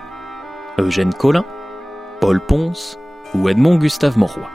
Eugène Collin, Paul Ponce ou Edmond Gustave Moroy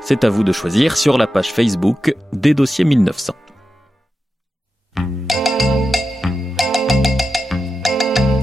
C'est à vous de choisir sur la page Facebook des dossiers 1900.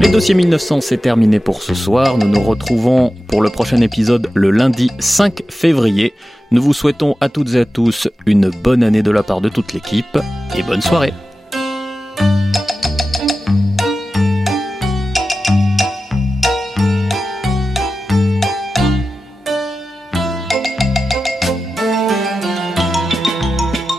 Les dossiers 1900, c'est terminé pour ce soir. Nous nous retrouvons pour le prochain épisode le lundi 5 février. Nous vous souhaitons à toutes et à tous une bonne année de la part de toute l'équipe et bonne soirée.